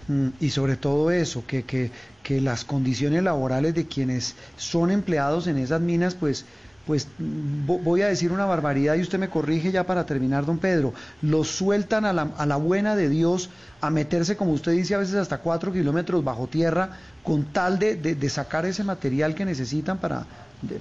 Mm, y sobre todo eso, que, que, que las condiciones laborales de quienes son empleados en esas minas, pues pues voy a decir una barbaridad y usted me corrige ya para terminar, don Pedro, los sueltan a la, a la buena de Dios a meterse, como usted dice, a veces hasta cuatro kilómetros bajo tierra con tal de, de, sacar ese material que necesitan para,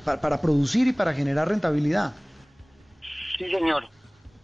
para, producir y para generar rentabilidad. Sí, señor.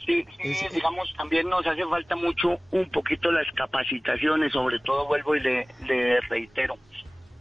Sí, digamos, también nos hace falta mucho un poquito las capacitaciones, sobre todo vuelvo y le, le reitero,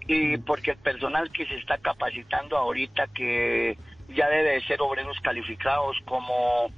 y porque el personal que se está capacitando ahorita, que ya debe de ser obreros calificados como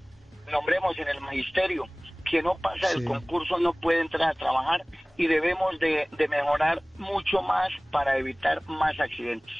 nombremos en el magisterio. Quien no pasa el concurso no puede entrar a trabajar y debemos de, mejorar mucho más para evitar más accidentes.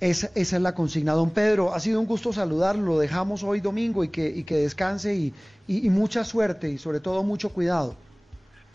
Esa, esa, es la consigna. Don Pedro, ha sido un gusto saludarlo. Lo dejamos hoy domingo y que, y que descanse y, y, mucha suerte y sobre todo mucho cuidado.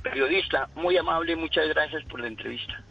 Periodista, muy amable, muchas gracias por la entrevista.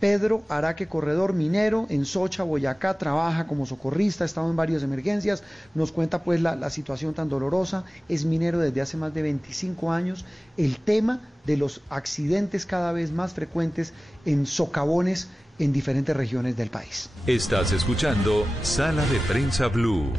Pedro Araque Corredor, minero en Socha, Boyacá, trabaja como socorrista, ha estado en varias emergencias, nos cuenta pues la, situación tan dolorosa, es minero desde hace más de 25 años, el tema de los accidentes cada vez más frecuentes en socavones en diferentes regiones del país. Estás escuchando Sala de Prensa Blue.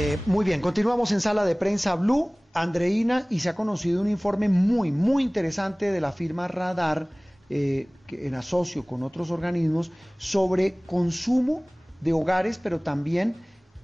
Eh, muy bien, continuamos en Sala de Prensa Blue. Andreina, y se ha conocido un informe muy, muy interesante de la firma Radar, eh, en asocio con otros organismos, sobre consumo de hogares, pero también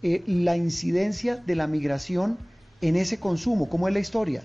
eh, la incidencia de la migración en ese consumo. ¿Cómo es la historia?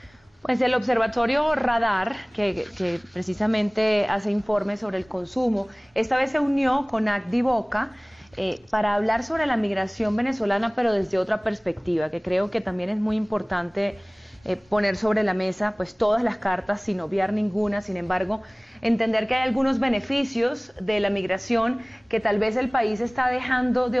Pues el Observatorio Radar, que, precisamente hace informes sobre el consumo, esta vez se unió con Acdivoca eh, para hablar sobre la migración venezolana, pero desde otra perspectiva, que creo que también es muy importante eh, poner sobre la mesa pues todas las cartas sin obviar ninguna, sin embargo, entender que hay algunos beneficios de la migración que tal vez el país está dejando de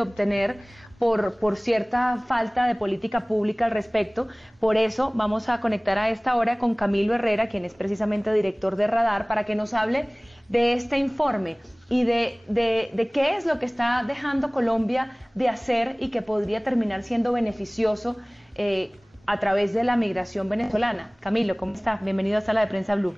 obtener por, por, cierta falta de política pública al respecto. Por eso vamos a conectar a esta hora con Camilo Herrera, quien es precisamente director de Radar, para que nos hable de este informe y de, de, qué es lo que está dejando Colombia de hacer y que podría terminar siendo beneficioso eh, a través de la migración venezolana. Camilo, ¿cómo está? Bienvenido a Sala de Prensa Blue.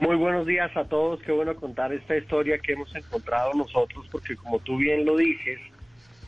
Muy buenos días a todos, qué bueno contar esta historia que hemos encontrado nosotros, porque como tú bien lo dices,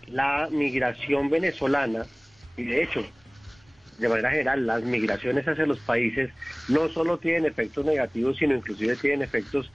la migración venezolana, y de hecho, de manera general, las migraciones hacia los países no solo tienen efectos negativos, sino inclusive tienen efectos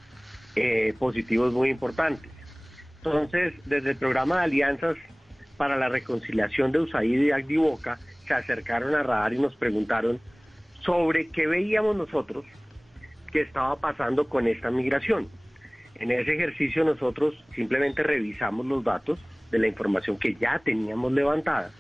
eh, positivos muy importantes. Entonces, desde el programa de alianzas para la reconciliación de USAID y Agdivoca, se acercaron a Radar y nos preguntaron sobre qué veíamos nosotros que estaba pasando con esta migración. En ese ejercicio nosotros simplemente revisamos los datos de la información que ya teníamos levantada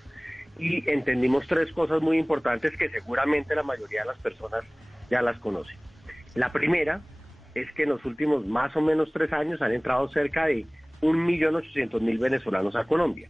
y entendimos tres cosas muy importantes que seguramente la mayoría de las personas ya las conocen. La primera es que en los últimos más o menos tres años han entrado cerca de 1.800.000 venezolanos a Colombia.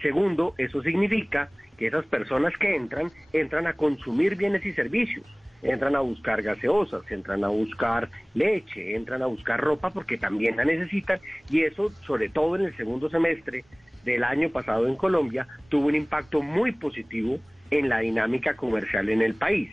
Segundo, eso significa que esas personas que entran, entran a consumir bienes y servicios, entran a buscar gaseosas, entran a buscar leche, entran a buscar ropa porque también la necesitan y eso, sobre todo en el segundo semestre del año pasado en Colombia, tuvo un impacto muy positivo en la dinámica comercial en el país.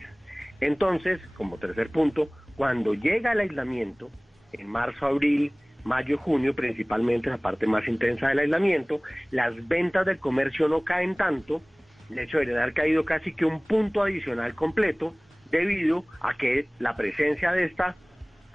Entonces, como tercer punto, cuando llega el aislamiento, en marzo, abril, mayo, junio, principalmente la parte más intensa del aislamiento, las ventas del comercio no caen tanto, de hecho debería haber caído casi que un punto adicional completo, debido a que la presencia de esta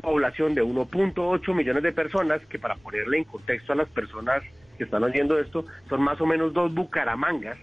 población de 1.8 millones de personas, que para ponerle en contexto a las personas que están oyendo esto, son más o menos dos bucaramangas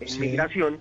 en migración,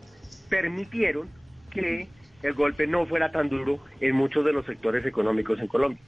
permitieron que el golpe no fuera tan duro en muchos de los sectores económicos en Colombia.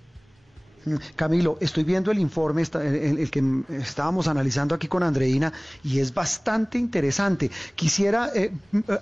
Mm, Camilo, estoy viendo el informe, el, que estábamos analizando aquí con Andreina, y es bastante interesante. Quisiera eh,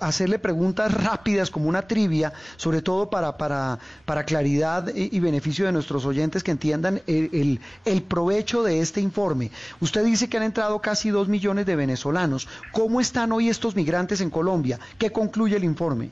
hacerle preguntas rápidas, como una trivia, sobre todo para, para, para claridad y, beneficio de nuestros oyentes que entiendan el, el, provecho de este informe. Usted dice que han entrado casi dos millones de venezolanos. ¿Cómo están hoy estos migrantes en Colombia? ¿Qué concluye el informe?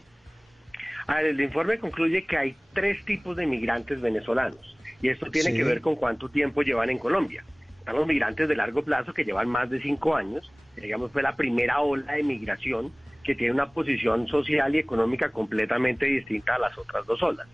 El informe concluye que hay tres tipos de migrantes venezolanos. Y esto tiene Sí. que ver con cuánto tiempo llevan en Colombia. Están los migrantes de largo plazo que llevan más de cinco años, que, digamos fue la primera ola de migración que tiene una posición social y económica completamente distinta a las otras dos olas.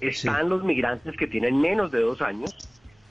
Están los migrantes que tienen menos de dos años,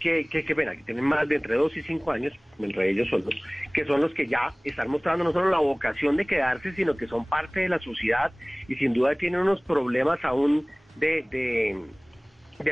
que, que, que, pena, que tienen más de entre dos y cinco años, entre ellos son los, que son los que ya están mostrando no solo la vocación de quedarse, sino que son parte de la sociedad y sin duda tienen unos problemas aún de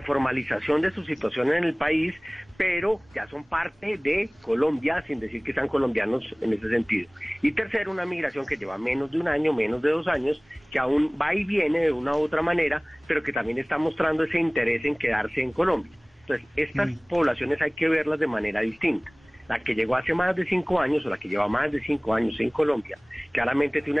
formalización de su situación en el país, pero ya son parte de Colombia, sin decir que sean colombianos en ese sentido. Y tercero, una migración que lleva menos de un año, menos de dos años, que aún va y viene de una u otra manera, pero que también está mostrando ese interés en quedarse en Colombia. Entonces, estas poblaciones hay que verlas de manera distinta. La que llegó hace más de cinco años o la que lleva más de cinco años en Colombia, claramente tiene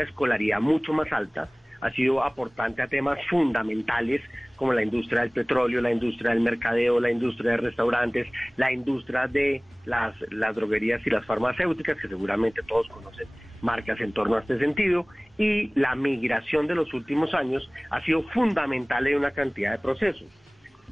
una escolaridad mucho más alta, ha sido aportante a temas fundamentales como la industria del petróleo, la industria del mercadeo, la industria de restaurantes, la industria de las, las droguerías y las farmacéuticas, que seguramente todos conocen marcas en torno a este sentido, y la migración de los últimos años ha sido fundamental en una cantidad de procesos.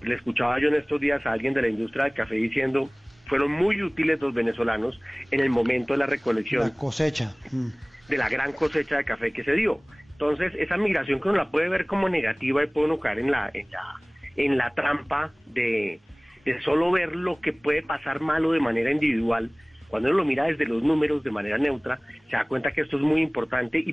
Le escuchaba yo en estos días a alguien de la industria del café diciendo, fueron muy útiles los venezolanos en el momento de la recolección La cosecha. Mm. de la gran cosecha de café que se dio. Entonces, esa migración que uno la puede ver como negativa y puede uno caer en la, en la, en la trampa de, de solo ver lo que puede pasar malo de manera individual. Cuando uno lo mira desde los números de manera neutra, se da cuenta que esto es muy importante y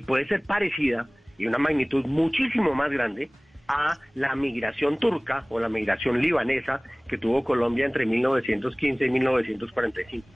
puede ser parecida y una magnitud muchísimo más grande a la migración turca o la migración libanesa que tuvo Colombia entre 1915 y 1945.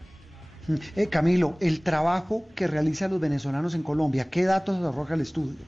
Mm. Eh, Camilo, el trabajo que realizan los venezolanos en Colombia, ¿qué datos arroja el estudio?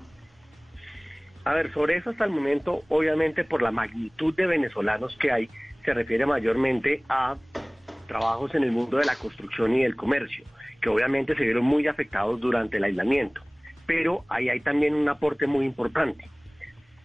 A ver, sobre eso hasta el momento, obviamente por la magnitud de venezolanos que hay, se refiere mayormente a trabajos en el mundo de la construcción y del comercio, que obviamente se vieron muy afectados durante el aislamiento. Pero ahí hay también un aporte muy importante.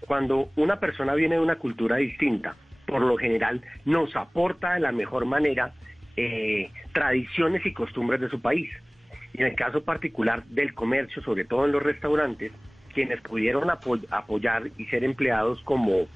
Cuando una persona viene de una cultura distinta, por lo general nos aporta de la mejor manera eh, tradiciones y costumbres de su país. Y en el caso particular del comercio, sobre todo en los restaurantes, quienes pudieron apo apoyar y ser empleados como,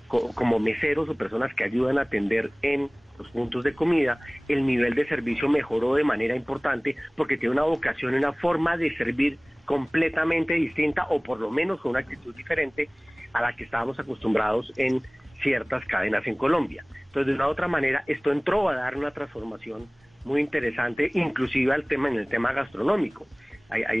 co como meseros o personas que ayudan a atender en los puntos de comida, el nivel de servicio mejoró de manera importante porque tiene una vocación, una forma de servir completamente distinta o por lo menos con una actitud diferente a la que estábamos acostumbrados en ciertas cadenas en Colombia. Entonces, de una u otra manera, esto entró a dar una transformación muy interesante, inclusive al tema en el tema gastronómico. Ahí, ahí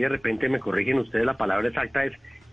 de repente me corrigen ustedes, la palabra exacta es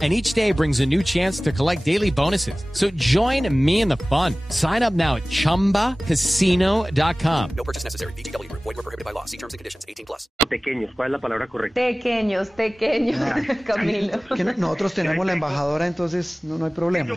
and each day brings a new chance to collect daily bonuses. So join me in the fun. Sign up now at ChumbaCasino.com. No purchase necessary. VGW Group. Void were prohibited by law. See terms and conditions. 18 plus. Pequeños, ¿cuál es la palabra correcta? Pequeños, pequeños, Camilo. Que no- nosotros tenemos la embajadora, entonces no, no hay problema.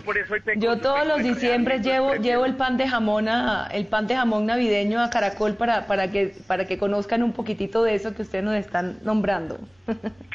Yo todos los diciembre llevo llevo el pan de jamón a, el pan de jamón navideño a Caracol para para que para que conozcan un poquitito de eso que ustedes nos están nombrando.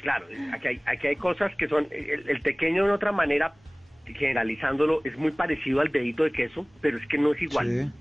Claro, aquí hay, aquí hay cosas que son, el, el pequeño de otra manera, generalizándolo, es muy parecido al dedito de queso, pero es que no es igual.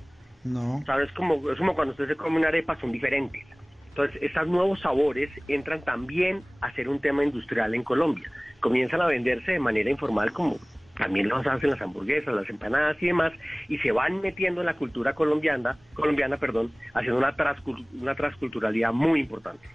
No. ¿Sabes? Como, es como cuando usted se come una arepa, son diferentes. Entonces, estos nuevos sabores entran también a ser un tema industrial en Colombia. Comienzan a venderse de manera informal como también los hacen las hamburguesas, las empanadas y demás, y se van metiendo en la cultura colombiana, colombiana, perdón, haciendo una, transcul- una transculturalidad muy importante.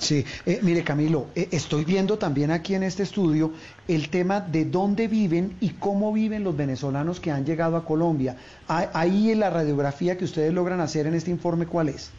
Sí, eh, mire Camilo, eh, estoy viendo también aquí en este estudio el tema de dónde viven y cómo viven los venezolanos que han llegado a Colombia. Ah, Ahí en la radiografía que ustedes logran hacer en este informe, ¿cuál es?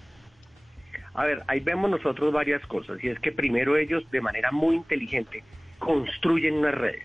A ver, ahí vemos nosotros varias cosas, y es que primero ellos de manera muy inteligente construyen unas redes.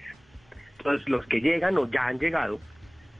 Entonces los que llegan o ya han llegado,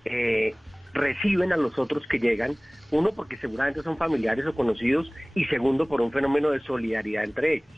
eh, reciben a los otros que llegan, uno porque seguramente son familiares o conocidos, y segundo por un fenómeno de solidaridad entre ellos.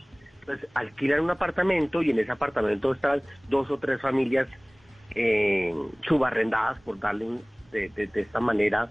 Entonces alquilan un apartamento y en ese apartamento están dos o tres familias eh, subarrendadas, por darle de, esta manera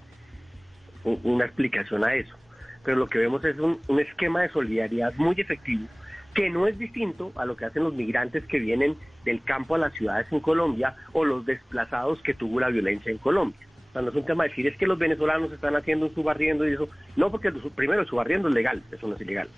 un- una explicación a eso. Pero lo que vemos es un esquema de solidaridad muy efectivo que no es distinto a lo que hacen los migrantes que vienen del campo a las ciudades en Colombia o los desplazados que tuvo la violencia en Colombia. No es un tema de decir es que los venezolanos están haciendo un subarriendo y eso. No, porque primero el subarriendo es legal, eso no es ilegal.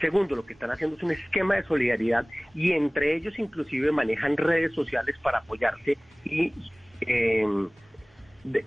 Segundo, lo que están haciendo es un esquema de solidaridad y entre ellos inclusive manejan redes sociales para apoyarse y em,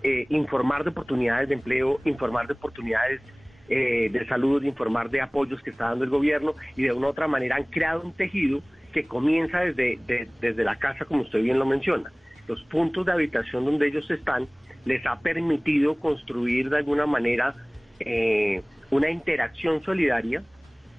eh, informar de oportunidades de empleo, informar de oportunidades eh, de salud, informar de apoyos que está dando el gobierno y de una u otra manera han creado un tejido que comienza desde, desde la casa, como usted bien lo menciona. Los puntos de habitación donde ellos están les ha permitido construir de alguna manera eh, una interacción solidaria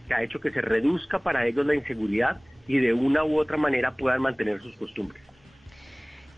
que ha hecho que se reduzca para ellos la inseguridad y de una u otra manera puedan mantener sus costumbres.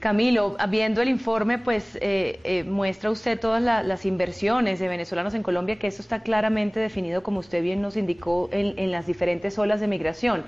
Camilo, viendo el informe, pues eh, eh, muestra usted todas las inversiones de venezolanos en Colombia, que eso está claramente definido, como usted bien nos indicó, en, las diferentes olas de migración.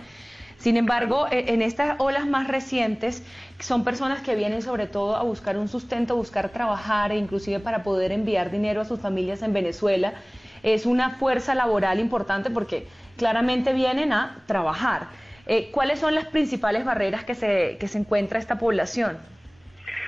Sin embargo, e, en estas olas más recientes, son personas que vienen sobre todo a buscar un sustento, buscar trabajar e inclusive para poder enviar dinero a sus familias en Venezuela. Es una fuerza laboral importante porque claramente vienen a trabajar. Eh, ¿Cuáles son las principales barreras que se, que se encuentra esta población?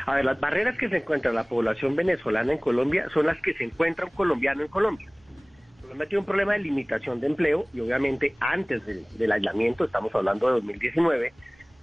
A ver, las barreras que se encuentra la población venezolana en Colombia son las que se encuentra un colombiano en Colombia. Colombia tiene un problema de limitación de empleo y obviamente antes del, aislamiento, estamos hablando de 2019,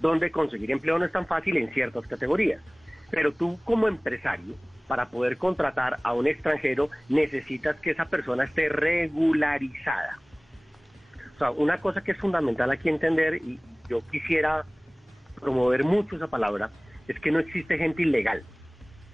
donde conseguir empleo no es tan fácil en ciertas categorías. Pero tú como empresario, para poder contratar a un extranjero, necesitas que esa persona esté regularizada. O sea, una cosa que es fundamental aquí entender, y yo quisiera promover mucho esa palabra, es que no existe gente ilegal.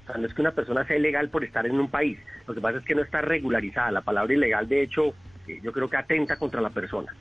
O sea, no es que una persona sea ilegal por estar en un país. Lo que pasa es que no está regularizada. La palabra ilegal, de hecho, eh, yo creo que atenta contra la persona.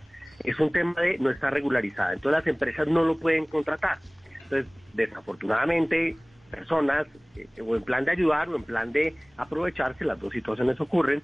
Es un tema de no estar regularizada. Entonces las empresas no lo pueden contratar. Entonces, desafortunadamente, personas, eh, o en plan de ayudar o en plan de aprovecharse, las dos situaciones ocurren,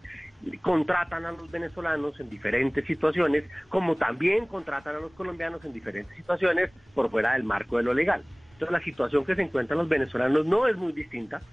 contratan a los venezolanos en diferentes situaciones, como también contratan a los colombianos en diferentes situaciones por fuera del marco de lo legal. Entonces la situación que se encuentran los venezolanos no es muy distinta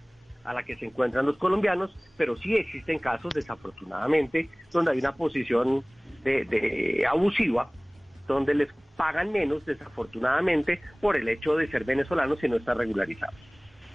a la que se encuentran los colombianos, pero sí existen casos, desafortunadamente, donde hay una posición de, abusiva, donde les pagan menos, desafortunadamente, por el hecho de ser venezolanos y no estar regularizados.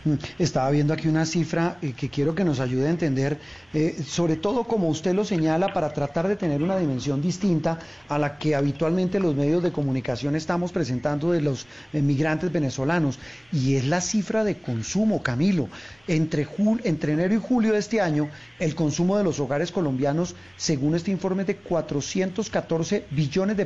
Mm, estaba viendo aquí una cifra eh, que quiero que nos ayude a entender, eh, sobre todo como usted lo señala, para tratar de tener una dimensión distinta a la que habitualmente los medios de comunicación estamos presentando de los migrantes venezolanos, y es la cifra de consumo, Camilo. Entre, entre enero y julio de este año, el consumo de los hogares colombianos, según este informe, es de 414 billones de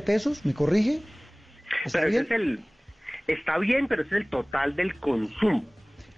pesos, ¿me corrige? ¿Está bien? está bien, pero ese es el total del consumo.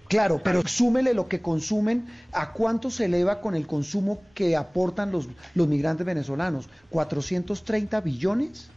Claro, pero súmele lo que consumen, ¿a cuánto se eleva con el consumo que aportan los, los migrantes venezolanos? ¿430 billones?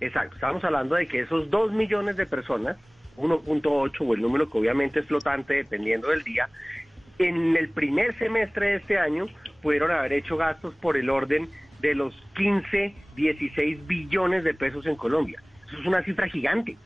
Exacto, estamos hablando de que esos 2 millones de personas, 1.8 o el número que obviamente es flotante dependiendo del día, en el primer semestre de este año pudieron haber hecho gastos por el orden de los 15, 16 billones de pesos en Colombia. Eso es una cifra gigante.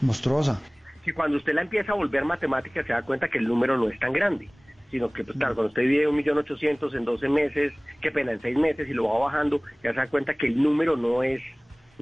Monstruosa si cuando usted la empieza a volver matemática se da cuenta que el número no es tan grande, sino que, pues claro, cuando usted millón ochocientos en 12 meses, qué pena, en 6 meses y lo va bajando, ya se da cuenta que el número no es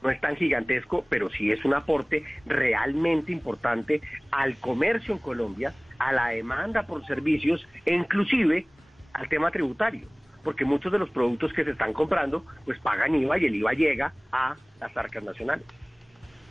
no es tan gigantesco, pero sí es un aporte realmente importante al comercio en Colombia, a la demanda por servicios e inclusive al tema tributario, porque muchos de los productos que se están comprando pues pagan IVA y el IVA llega a las arcas nacionales.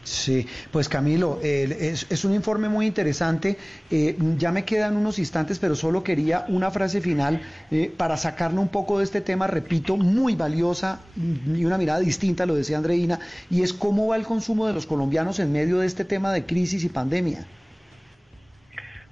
Sí, pues Camilo, es, un informe muy interesante. Eh, ya me quedan unos instantes, pero solo quería una frase final eh, para sacarnos un poco de este tema, repito, muy valiosa y una mirada distinta, lo decía Andreina, y es cómo va el consumo de los colombianos en medio de este tema de crisis y pandemia.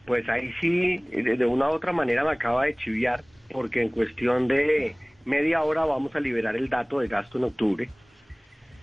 Pues ahí sí, de una u otra manera me acaba de chiviar, porque en cuestión de media hora vamos a liberar el dato de gasto en octubre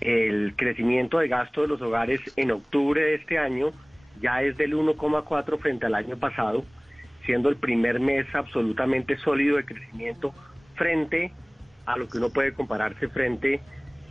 el crecimiento de gasto de los hogares en octubre de este año ya es del 1,4 frente al año pasado, siendo el primer mes absolutamente sólido de crecimiento frente a lo que uno puede compararse frente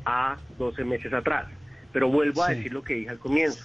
a 12 meses atrás. Pero vuelvo a decir lo que dije al comienzo.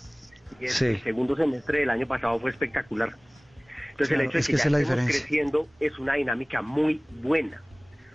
Y El segundo semestre del año pasado fue espectacular. Entonces el hecho de que, ya estemos creciendo es una dinámica muy buena.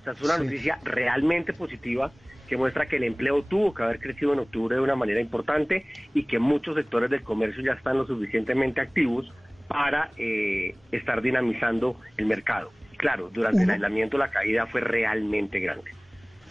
O sea, es una noticia realmente positiva que muestra que el empleo tuvo que haber crecido en octubre de una manera importante y que muchos sectores del comercio ya están lo suficientemente activos para eh, estar dinamizando el mercado. Claro, durante el aislamiento la caída fue realmente grande.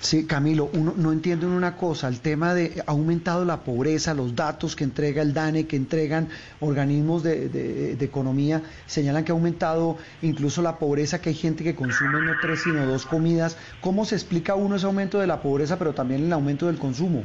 Sí, Camilo, uno no entiende una cosa, el tema de ha aumentado la pobreza, los datos que entrega el DANE, que entregan organismos de, economía, señalan que ha aumentado incluso la pobreza, que hay gente que consume no tres sino dos comidas. ¿Cómo se explica uno ese aumento de la pobreza, pero también el aumento del consumo?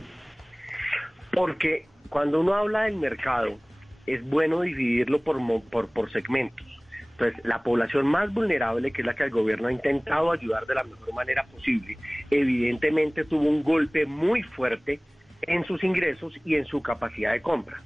Porque cuando uno habla del mercado, es bueno dividirlo por, por, por segmentos. Entonces, la población más vulnerable, que es la que el gobierno ha intentado ayudar de la mejor manera posible, evidentemente tuvo un golpe muy fuerte en sus ingresos y en su capacidad de compra.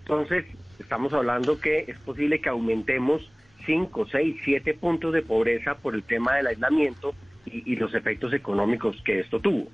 Entonces, estamos hablando que es posible que aumentemos 5, 6, 7 puntos de pobreza por el tema del aislamiento y, y los efectos económicos que esto tuvo.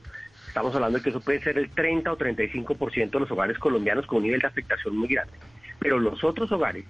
Estamos hablando de que eso puede ser el 30 o 35% de los hogares colombianos con un nivel de afectación muy grande. Pero los otros hogares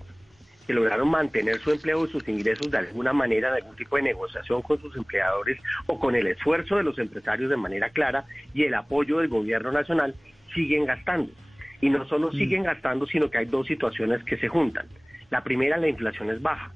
que lograron mantener su empleo y sus ingresos de alguna manera, de algún tipo de negociación con sus empleadores o con el esfuerzo de los empresarios de manera clara y el apoyo del gobierno nacional, siguen gastando. Y no solo mm. siguen gastando, sino que hay dos situaciones que se juntan. La primera, la inflación es baja.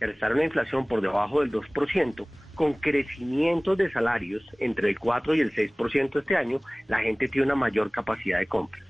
Estar una inflación por debajo del 2%, con crecimientos de salarios entre el 4 y el 6% este año, la gente tiene una mayor capacidad de compra.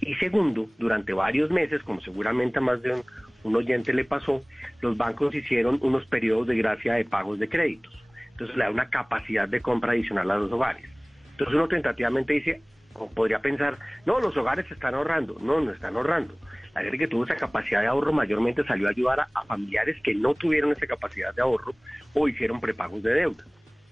Y segundo, durante varios meses, como seguramente más de un, un oyente le pasó, los bancos hicieron unos periodos de gracia de pagos de créditos. Entonces le da una capacidad de compra adicional a los hogares. Entonces uno tentativamente dice, o podría pensar, no, los hogares están ahorrando. No, no están ahorrando. La gente que tuvo esa capacidad de ahorro mayormente salió a ayudar a, familiares que no tuvieron esa capacidad de ahorro o hicieron prepagos de deuda.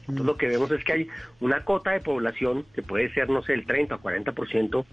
Entonces lo que vemos es que hay una cota de población que puede ser, no sé, el 30 o 40%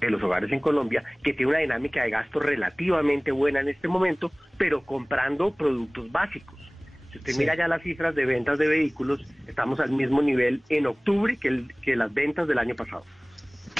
de los hogares en Colombia, que tiene una dinámica de gasto relativamente buena en este momento, pero comprando productos básicos. Si usted mira ya las cifras de ventas de vehículos, estamos al mismo nivel en octubre que, que las ventas del año pasado.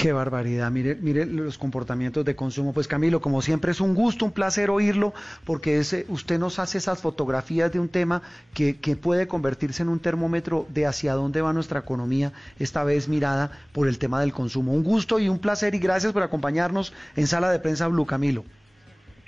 Qué barbaridad, mire, mire los comportamientos de consumo. Pues Camilo, como siempre es un gusto, un placer oírlo, porque ese, usted nos hace esas fotografías de un tema que, que, puede convertirse en un termómetro de hacia dónde va nuestra economía, esta vez mirada por el tema del consumo. Un gusto y un placer y gracias por acompañarnos en Sala de Prensa Blue, Camilo.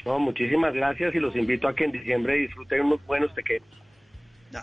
No, muchísimas gracias y los invito a que en diciembre disfruten unos buenos pequeños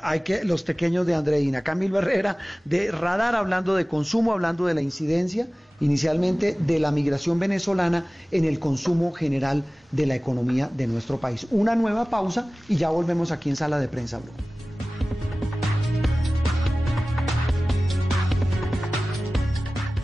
hay que los pequeños de Andreina. Camilo Herrera de Radar hablando de consumo, hablando de la incidencia inicialmente de la migración venezolana en el consumo general de la economía de nuestro país. Una nueva pausa y ya volvemos aquí en Sala de Prensa Blue.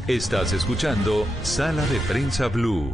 Estás escuchando Sala de Prensa Blue.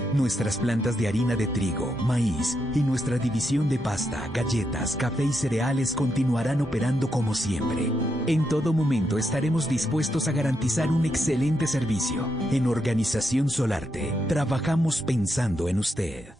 Nuestras plantas de harina de trigo, maíz y nuestra división de pasta, galletas, café y cereales continuarán operando como siempre. En todo momento estaremos dispuestos a garantizar un excelente servicio. En Organización Solarte, trabajamos pensando en usted.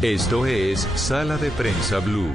Esto es Sala de Prensa Blue.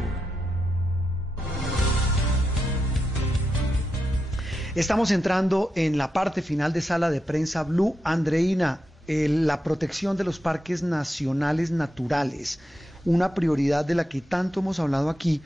Estamos entrando en la parte final de Sala de Prensa Blue. Andreina, la protección de los parques nacionales naturales, una prioridad de la que tanto hemos hablado aquí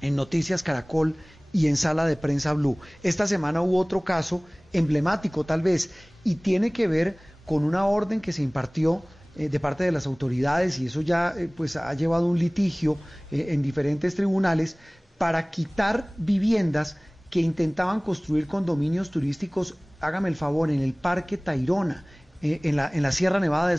en Noticias Caracol y en Sala de Prensa Blue. Esta semana hubo otro caso emblemático tal vez y tiene que ver con una orden que se impartió eh, de parte de las autoridades y eso ya eh, pues ha llevado un litigio eh, en diferentes tribunales para quitar viviendas que intentaban construir condominios turísticos, hágame el favor, en el Parque Tairona, en, la, en la Sierra Nevada de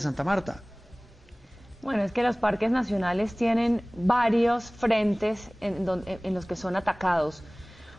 Santa Marta. Bueno, es que los parques nacionales tienen varios frentes en, en, los que son atacados.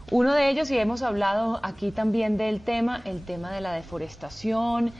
Uno de ellos, y hemos hablado aquí también del tema, el tema de la deforestación,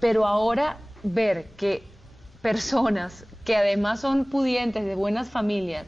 pero ahora ver que personas que además son pudientes, de buenas familias,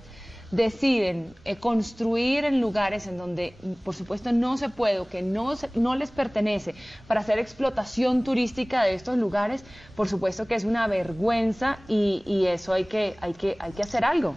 deciden eh, construir en lugares en donde, por supuesto, no se puede o que no, no les pertenece para hacer explotación turística de estos lugares, por supuesto que es una vergüenza y, y eso hay que, hay, que, hay que hacer algo.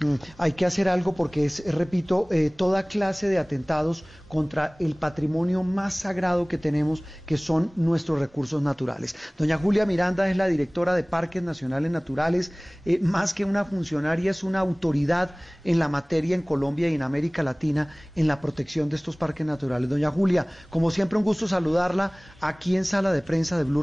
Mm, hay que hacer algo porque es, repito, eh, toda clase de atentados contra el patrimonio más sagrado que tenemos, que son nuestros recursos naturales. Doña Julia Miranda es la directora de Parques Nacionales Naturales, eh, más que una funcionaria, es una autoridad en la materia en Colombia y en América Latina en la protección de estos parques naturales. Doña Julia, como siempre, un gusto saludarla aquí en Sala de Prensa de Blue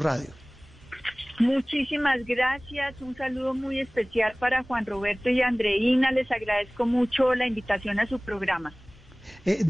Radio. Muchísimas gracias. Un saludo muy especial para Juan Roberto y Andreina. Les agradezco mucho la invitación a su programa. Eh,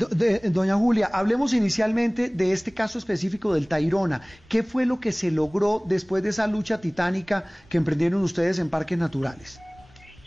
doña Julia, hablemos inicialmente de este caso específico del Tairona. ¿Qué fue lo que se logró después de esa lucha titánica que emprendieron ustedes en parques naturales?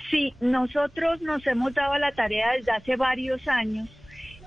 Sí, nosotros nos hemos dado la tarea desde hace varios años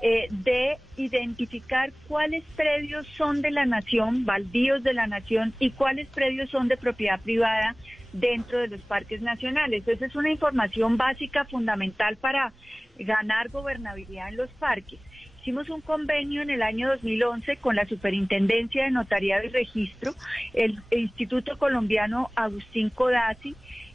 eh, de identificar cuáles predios son de la nación, baldíos de la nación, y cuáles predios son de propiedad privada dentro de los parques nacionales. Esa es una información básica fundamental para ganar gobernabilidad en los parques. Hicimos un convenio en el año 2011 con la Superintendencia de Notariado y Registro, el Instituto Colombiano Agustín Codazzi,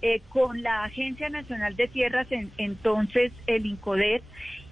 eh, con la Agencia Nacional de Tierras, entonces el INCODER,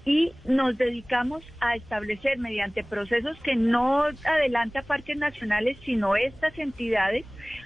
y nos dedicamos a establecer mediante procesos que no adelanta parques nacionales, sino estas entidades,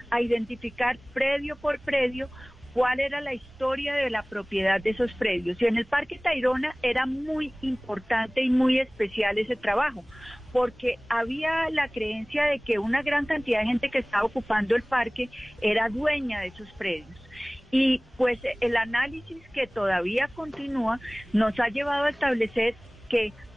a identificar predio por predio cuál era la historia de la propiedad de esos predios. Y en el Parque Tayrona era muy importante y muy especial ese trabajo, porque había la creencia de que una gran cantidad de gente que estaba ocupando el parque era dueña de esos predios. Y pues el análisis que todavía continúa nos ha llevado a establecer que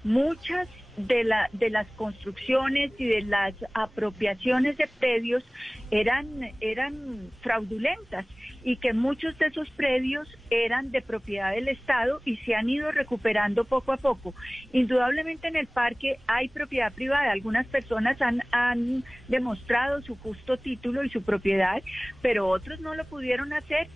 muchas de, la, de las construcciones y de las apropiaciones de predios eran, eran fraudulentas y que muchos de esos predios eran de propiedad del Estado y se han ido recuperando poco a poco. Indudablemente en el parque hay propiedad privada, algunas personas han, han demostrado su justo título y su propiedad, pero otros no lo pudieron hacer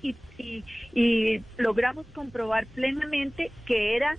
y, y, y logramos comprobar plenamente que era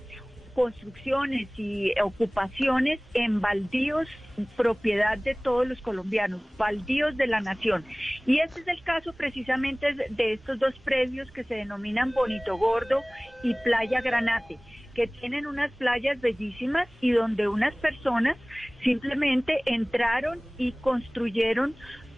construcciones y ocupaciones en baldíos propiedad de todos los colombianos, baldíos de la nación. Y este es el caso precisamente de estos dos predios que se denominan Bonito Gordo y Playa Granate que tienen unas playas bellísimas y donde unas personas simplemente entraron y construyeron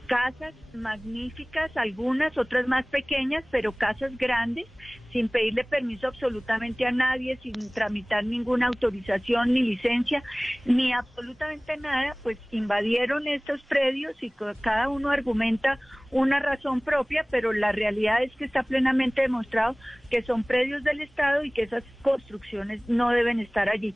casas magníficas, algunas, otras más pequeñas, pero casas grandes, sin pedirle permiso absolutamente a nadie, sin tramitar ninguna autorización ni licencia, ni absolutamente nada, pues invadieron estos predios y cada uno argumenta una razón propia, pero la realidad es que está plenamente demostrado que son predios del Estado y que esas construcciones no deben estar allí.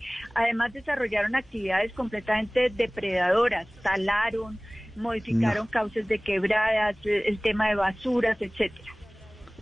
Además desarrollaron actividades completamente depredadoras, talaron, modificaron cauces de quebradas, eh, el tema de basuras, etcétera.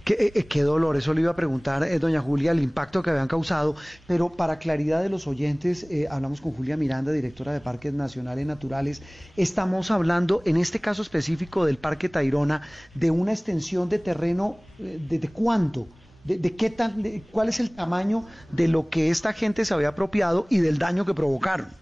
Qué, eh, eh, qué, dolor, eso le iba a preguntar, doña Julia, el impacto que habían causado, pero para claridad de los oyentes, hablamos con Julia Miranda, directora de Parques Nacionales Naturales, estamos hablando, en este caso específico del Parque Tayrona, de una extensión de terreno, ¿desde cuánto? De, qué tan, ¿Cuál es el tamaño de lo que esta gente se había apropiado y del daño que provocaron?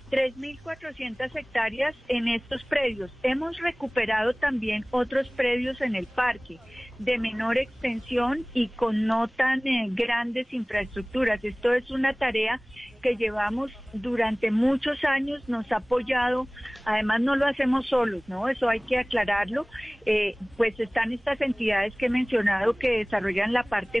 3.400 hectáreas en estos predios. Hemos recuperado también otros predios en el parque de menor extensión y con no tan eh, grandes infraestructuras. Esto es una tarea que llevamos durante muchos años, nos ha apoyado, además no lo hacemos solos, ¿no? Eso hay que aclararlo, eh, pues están estas entidades que he mencionado que desarrollan la parte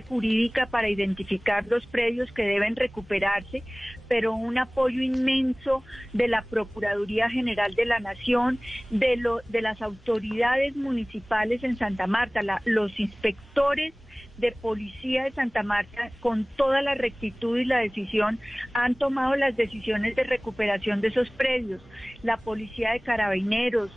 jurídica para identificar los predios que deben recuperarse, pero un apoyo inmenso de la Procuraduría General de la Nación, de, lo, de las autoridades municipales en Santa Marta, los inspectores de Policía de Santa Marta, con toda la rectitud y la decisión, han tomado las decisiones de recuperación de esos predios. La Policía de Carabineros,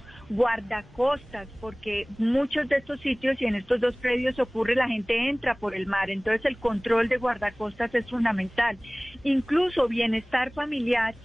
guardacostas, porque muchos de estos sitios y en estos dos predios ocurre, la gente entra por el mar, entonces el control de guardacostas es fundamental. Incluso bienestar familiar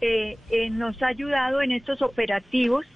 eh, eh, nos ha ayudado en estos operativos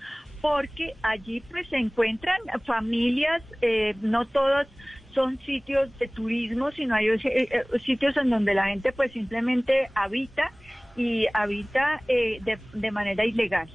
porque allí pues se encuentran familias, eh, no todas son sitios de turismo, sino hay eh, eh, sitios en donde la gente pues simplemente habita y habita eh, de, manera ilegal.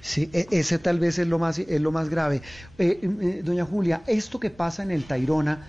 Sí, e, ese tal vez es lo más, es lo más grave. doña Julia, esto que pasa en el Tairona,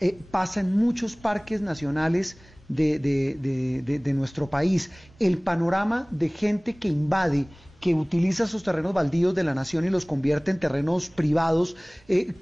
eh, pasa en muchos parques nacionales de, de, nuestro país. El panorama de gente que invade que utiliza esos terrenos baldíos de la nación y los convierte en terrenos privados, eh,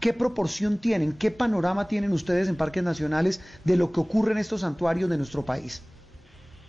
¿qué proporción tienen, qué panorama tienen ustedes en parques nacionales de lo que ocurre en estos santuarios de nuestro país?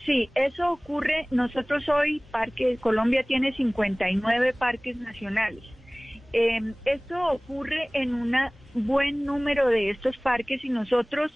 Sí, eso ocurre. Nosotros hoy, Parque Colombia tiene 59 parques nacionales. Em, esto ocurre en un buen número de estos parques y nosotros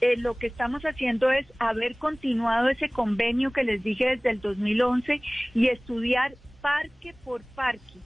eh, lo que estamos haciendo es haber continuado ese convenio que les dije desde el 2011 y estudiar parque por parque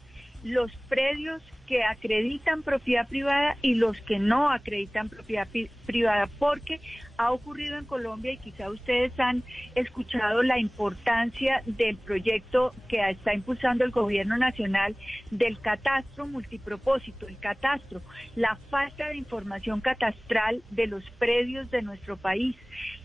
los predios que acreditan propiedad privada y los que no acreditan propiedad privada, porque ha ocurrido en Colombia y quizá ustedes han escuchado la importancia del proyecto que está impulsando el gobierno nacional del catastro multipropósito, el catastro, la falta de información catastral de los predios de nuestro país.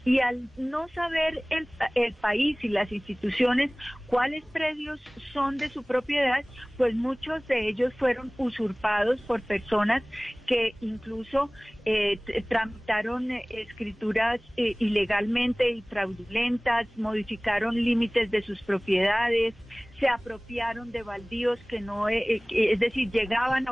Y al no saber el, país y las instituciones cuáles predios son de su propiedad, pues muchos de ellos fueron usurpados por personas que incluso eh, tramitaron eh, escrituras eh, ilegalmente y fraudulentas, modificaron límites de sus propiedades, se apropiaron de baldíos que no, es decir, llegaban a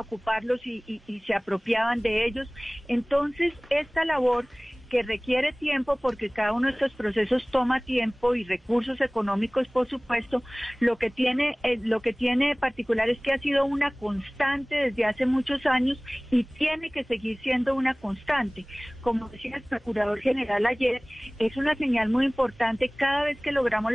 ocuparlos y se apropiaban de ellos. Entonces, esta labor que requiere tiempo porque cada uno de estos procesos toma tiempo y recursos económicos, por supuesto. Lo que tiene eh, lo que tiene particular es que ha sido una constante desde hace muchos años y tiene que seguir siendo una constante. Como decía el procurador general ayer, es una señal muy importante cada vez que logramos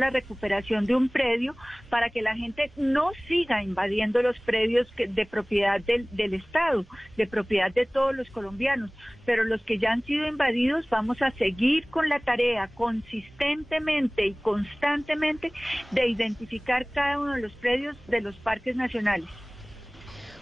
la recuperación de un predio para que la gente no siga invadiendo los predios de propiedad del, del Estado, de propiedad de todos los colombianos, pero los que ya han sido invadidos vamos a seguir con la tarea consistentemente y constantemente de identificar cada uno de los predios de los parques nacionales.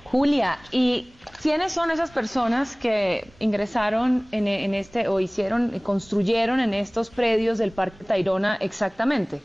Julia, ¿y quiénes son esas personas que ingresaron en, en este o hicieron, construyeron en estos predios del Parque Tayrona exactamente?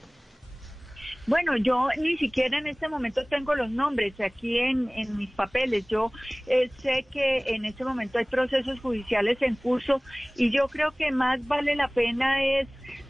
Bueno, yo ni siquiera en este momento tengo los nombres aquí en, mis papeles. Yo eh, sé que en este momento hay procesos judiciales en curso y yo creo que más vale la pena es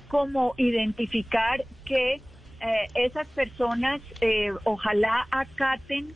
como identificar que eh, esas personas eh, ojalá acaten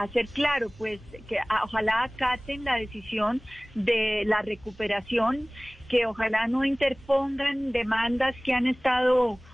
hacer claro, pues que ojalá acaten la decisión de la recuperación, que ojalá no interpongan demandas que han estado eh, eh,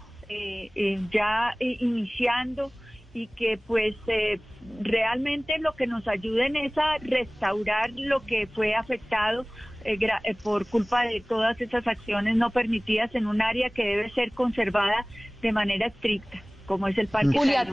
ya eh, iniciando y que pues realmente lo que nos ayuden es a restaurar lo que fue afectado por culpa de todas esas acciones no permitidas en un área que debe ser conservada de manera estricta, como es el Parque Julia,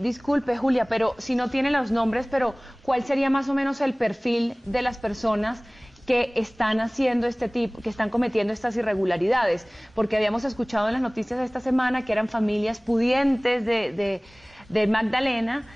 disculpe Julia, pero si no tiene los nombres, pero ¿cuál sería más o menos el perfil de las personas que están haciendo este tipo, que están cometiendo estas irregularidades, porque habíamos escuchado en las noticias de esta semana que eran familias pudientes de, de, Magdalena,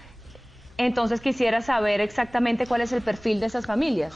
entonces quisiera saber exactamente cuál es el perfil de esas familias.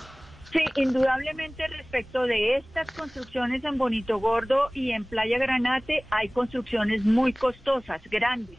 Sí, indudablemente respecto de estas construcciones en Bonito Gordo y en Playa Granate hay construcciones muy costosas, grandes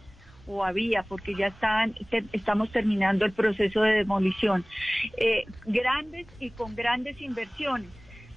o había, porque ya están, estamos terminando el proceso de demolición, eh, grandes y con grandes inversiones.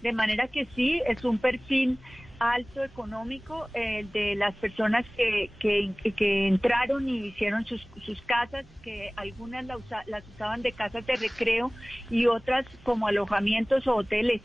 De manera que sí, es un perfil alto económico eh, de las personas que, que, entraron y hicieron sus, sus casas, que algunas las usaban de casas de recreo y otras como alojamientos o hoteles.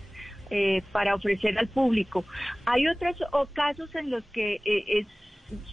Eh, para ofrecer al público. Hay otros casos en los que es,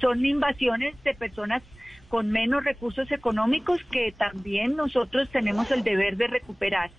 son invasiones de personas con menos recursos económicos que también nosotros tenemos el deber de recuperar.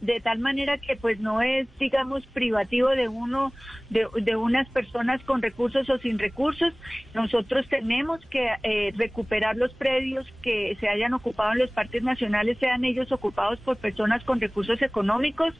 De tal manera que pues no es digamos privativo de uno de, unas personas con recursos o sin recursos. Nosotros tenemos que eh, recuperar los predios que se hayan ocupado en los parques nacionales sean ellos ocupados por personas con recursos económicos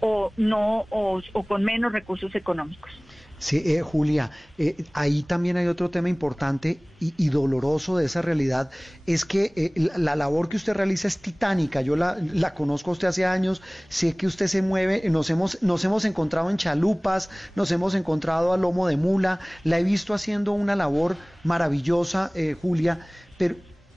o no o con menos recursos económicos Sí, eh, Julia, eh, ahí también hay otro tema importante y, doloroso de esa realidad, es que eh, la, labor que usted realiza es titánica, yo la, la, conozco a usted hace años, sé que usted se mueve, nos hemos, nos hemos encontrado en chalupas, nos hemos encontrado a lomo de mula, la he visto haciendo una labor maravillosa, Julia, pero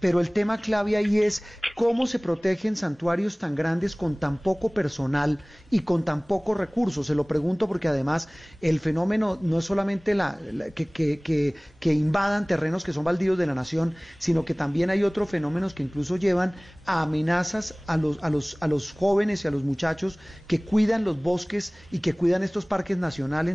pero el tema clave ahí es cómo se protegen santuarios tan grandes con tan poco personal y con tan pocos recursos. Se lo pregunto porque además el fenómeno no es solamente la, que, que, que, invadan terrenos que son baldíos de la nación, sino que también hay otros fenómenos que incluso llevan a amenazas a los, a los, a los jóvenes y a los muchachos que cuidan los bosques y que cuidan estos parques nacionales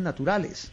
naturales.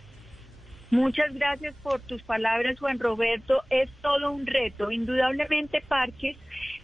Muchas gracias por tus palabras, Juan Roberto. Es todo un reto. Indudablemente Parques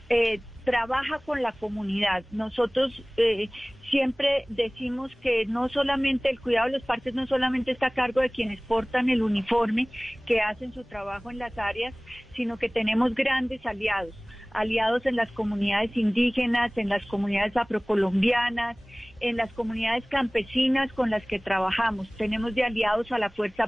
eh, trabaja con la comunidad. Nosotros eh, siempre decimos que no solamente el cuidado de los parques no solamente está a cargo de quienes portan el uniforme, que hacen su trabajo en las áreas, sino que tenemos grandes aliados aliados en las comunidades indígenas, en las comunidades afrocolombianas, en las comunidades campesinas con las que trabajamos. Tenemos de aliados a la fuerza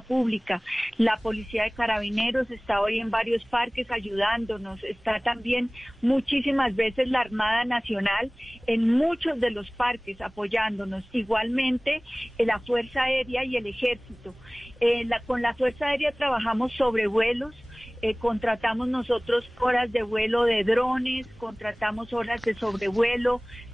pública. La policía de carabineros está hoy en varios parques ayudándonos. Está también muchísimas veces la Armada Nacional en muchos de los parques apoyándonos. Igualmente eh, la Fuerza Aérea y el Ejército. Eh, con la Fuerza Aérea trabajamos sobre vuelos eh, contratamos nosotros horas de vuelo de drones, contratamos horas de sobrevuelo,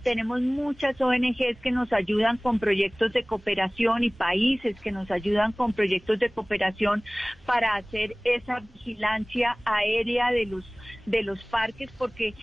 tenemos muchas ONGs que nos ayudan con proyectos de cooperación y países que nos ayudan con proyectos de cooperación para hacer esa vigilancia aérea de los de los parques porque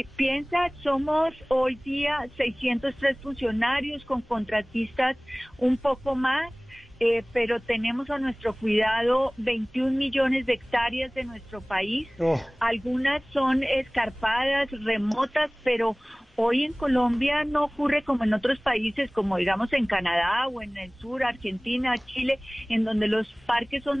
piensa, somos hoy día 603 funcionarios con contratistas un poco más eh, pero tenemos a nuestro cuidado 21 millones de hectáreas de nuestro país. Oh. Algunas son escarpadas, remotas, pero Hoy en Colombia no ocurre como en otros países, como digamos en Canadá o en el sur, Argentina, Chile, en donde los parques son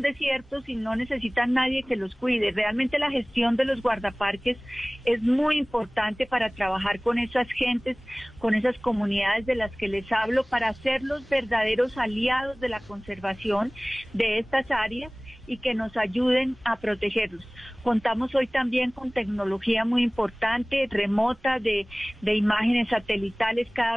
desiertos y no necesitan nadie que los cuide. Realmente la gestión de los guardaparques es muy importante para trabajar con esas gentes, con esas comunidades de las que les hablo, para ser los verdaderos aliados de la conservación de estas áreas y que nos ayuden a protegerlos. Contamos hoy también con tecnología muy importante, remota, de, imágenes satelitales cada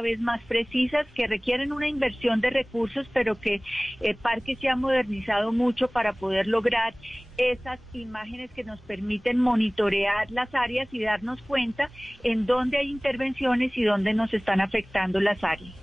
vez más precisas, que requieren una inversión de recursos, pero que el parque se ha modernizado mucho para poder lograr esas imágenes que nos permiten monitorear las áreas y darnos cuenta en dónde hay intervenciones y dónde nos están afectando las áreas.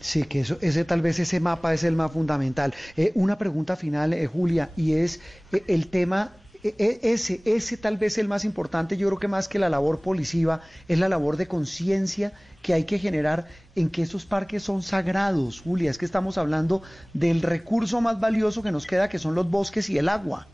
Sí, que eso, ese tal vez ese mapa es el más fundamental. Eh, una pregunta final, eh, Julia, y es eh, el tema ese, ese tal vez el más importante, yo creo que más que la labor policiva, es la labor de conciencia que hay que generar en que esos parques son sagrados, Julia, es que estamos hablando del recurso más valioso que nos queda, que son los bosques y el agua.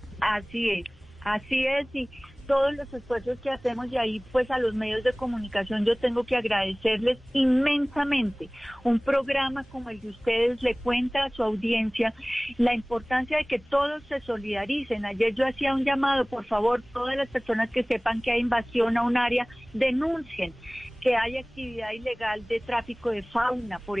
Así es, así es, y todos los esfuerzos que hacemos y ahí pues a los medios de comunicación yo tengo que agradecerles inmensamente. Un programa como el de ustedes le cuenta a su audiencia la importancia de que todos se solidaricen. Ayer yo hacía un llamado, por favor, todas las personas que sepan que hay invasión a un área, denuncien que hay actividad ilegal de tráfico de fauna, por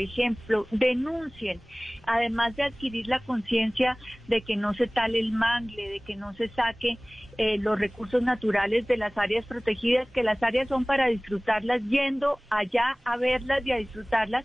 ejemplo, denuncien, además de adquirir la conciencia de que no se tale el mangle, de que no se saque eh, los recursos naturales de las áreas protegidas, que las áreas son para disfrutarlas, yendo allá a verlas y a disfrutarlas,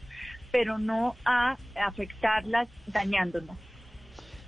pero no a afectarlas dañándolas.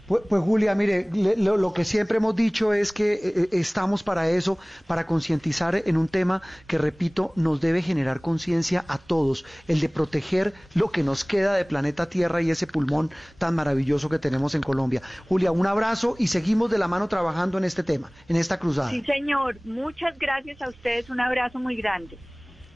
Pues, pues, Julia, mire, lo, que siempre hemos dicho es que eh, eh, estamos para eso, para concientizar en un tema que, repito, nos debe generar conciencia a todos, el de proteger lo que nos queda de planeta Tierra y ese pulmón tan maravilloso que tenemos en Colombia. Julia, un abrazo y seguimos de la mano trabajando en este tema, en esta cruzada. Sí, señor. Muchas gracias a ustedes. Un abrazo muy grande.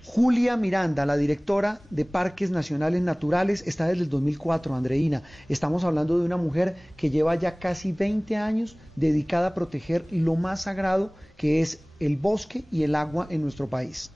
Julia Miranda, la directora de Parques Nacionales Naturales, está desde el 2004, Andreina. Estamos hablando de una mujer que lleva ya casi 20 años dedicada a proteger lo más sagrado que es el bosque y el agua en nuestro país.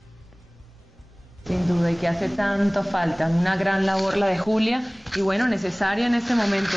Sin duda, y que hace tanto falta. Una gran labor la de Julia y bueno, necesaria en este momento.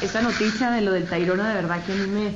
Esta, noticia de lo del Tairona de verdad que a mí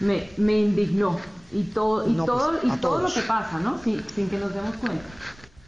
me, me, indignó. Y todo, y todo, pues, y todo lo que pasa, ¿no? sin que nos demos cuenta.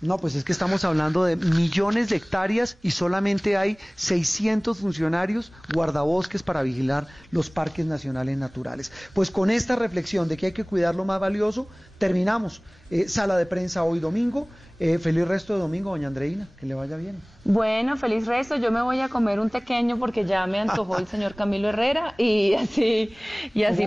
No, pues es que estamos hablando de millones de hectáreas y solamente hay 600 funcionarios guardabosques para vigilar los parques nacionales naturales. Pues con esta reflexión de que hay que cuidar lo más valioso, terminamos. Eh, sala de prensa hoy domingo. Eh, feliz resto de domingo, doña Andreina, que le vaya bien. Bueno, feliz resto. Yo me voy a comer un pequeño porque ya me antojó el señor Camilo Herrera y así, y así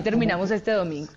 terminamos este domingo.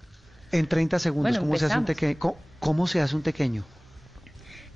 En 30 segundos, Bueno, ¿cómo, se hace un teque- ¿cómo, cómo se hace un tequeño?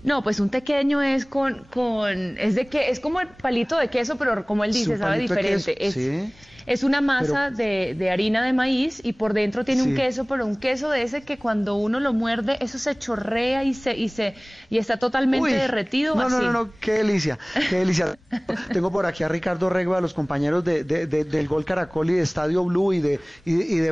No, pues un tequeño es con, con, es de que, es como el palito de queso, pero como él dice, sabe diferente. es, sí. Es una masa de, de harina de maíz y por dentro tiene un queso, pero un queso de ese que cuando uno lo muerde, eso se chorrea y se, y se, y está totalmente Uy, derretido. No, no, así. no, no, qué delicia, qué delicia. Tengo por aquí a Ricardo Regua, los compañeros de, de- de- del Gol Caracol y de Estadio Blue y de, y, de- y de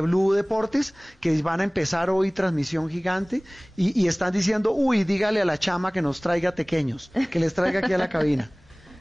Blue Deportes, que van a empezar hoy transmisión gigante y, y están diciendo, uy, dígale a la chama que nos traiga tequeños, que les traiga aquí a la cabina.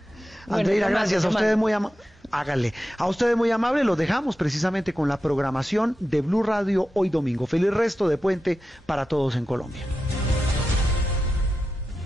Andreira, gracias. A ustedes muy amables. Hágale. A ustedes muy amables, los dejamos precisamente con la programación de Blue Radio hoy domingo. Feliz resto de puente para todos en Colombia.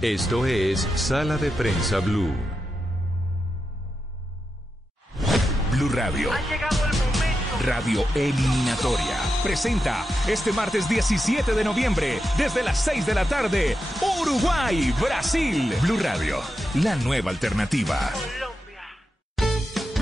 Esto es Sala de Prensa Blue. Blue Radio. Radio Eliminatoria. Presenta este martes 17 de noviembre, desde las 6 de la tarde, Uruguay, Brasil. Blue Radio, la nueva alternativa.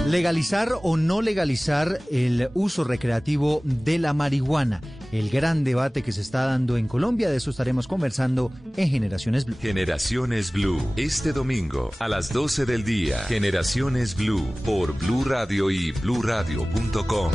Legalizar o no legalizar el uso recreativo de la marihuana. El gran debate que se está dando en Colombia, de eso estaremos conversando en Generaciones Blue. Generaciones Blue, este domingo a las 12 del día. Generaciones Blue por Blue Radio y bluradio.com.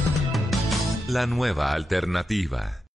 La nueva alternativa.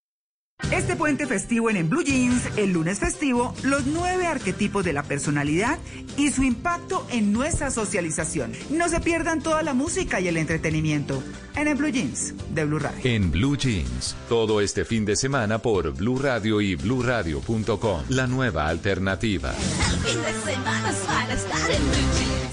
Este puente festivo en, en Blue Jeans, el lunes festivo, los nueve arquetipos de la personalidad y su impacto en nuestra socialización. No se pierdan toda la música y el entretenimiento en el Blue Jeans de Blue Radio. En Blue Jeans, todo este fin de semana por Blue Radio y bluradio.com. La nueva alternativa. Fin de semana es para estar en Blue Jeans.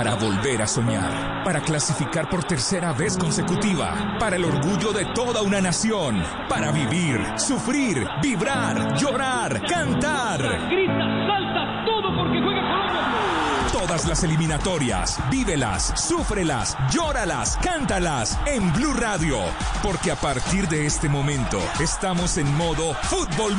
Para volver a soñar, para clasificar por tercera vez consecutiva, para el orgullo de toda una nación, para vivir, sufrir, vibrar, llorar, cantar. Grita, salta, todo porque juega Colombia. Todas las eliminatorias, vívelas, súfrelas, llóralas, cántalas en Blue Radio, porque a partir de este momento estamos en modo fútbol.